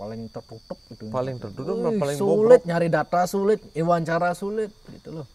paling tertutup gitu. Paling tertutup Wih, paling sulit nyari data sulit, wawancara sulit gitu loh.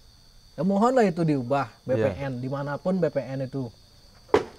Ya mohonlah itu diubah BPN di mana pun BPN itu.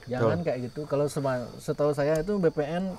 Jangan kayak gitu. Kalau setahu saya itu BPN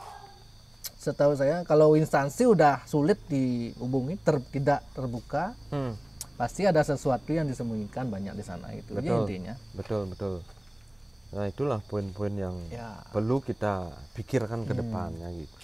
setahu saya kalau instansi udah sulit dihubungi ter- tidak terbuka Hmm. pasti ada sesuatu yang disembunyikan banyak di sana itu Betul. intinya. Betul, betul. Nah, itulah poin-poin yang Ya. perlu kita pikirkan ke depannya gitu.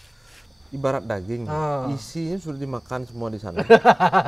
Ibarat daging, Hmm. Ah. isinya sudah dimakan semua di sana.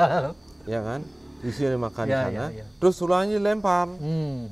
ya kan? Isinya dimakan di Ya, sana. ya, ya. Terus tulangnya dilempar. Hmm.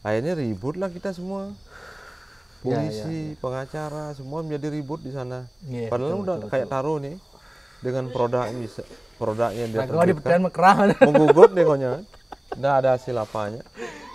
Akhirnya ribut lah kita semua. Ya, Polisi, pengacara, semua menjadi ribut di sana. Iya, Padahal udah kayak taruh nih dengan produk bisa produknya dia Nah, kalau di terbitkan. Mekerah. menggugut deh konya. Nggak ada hasil apanya.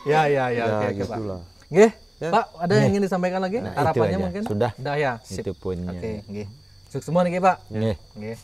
ya ya ya Ya, oke oke Pak. gitulah. Nggih, Ya. Pak, ada yang ingin disampaikan lagi? Nah, Harapannya mungkin? Sudah. Sudah ya. Sip. itu poinnya Oke, nggih. Sukses semua nih, Pak. Nggih. Nggih.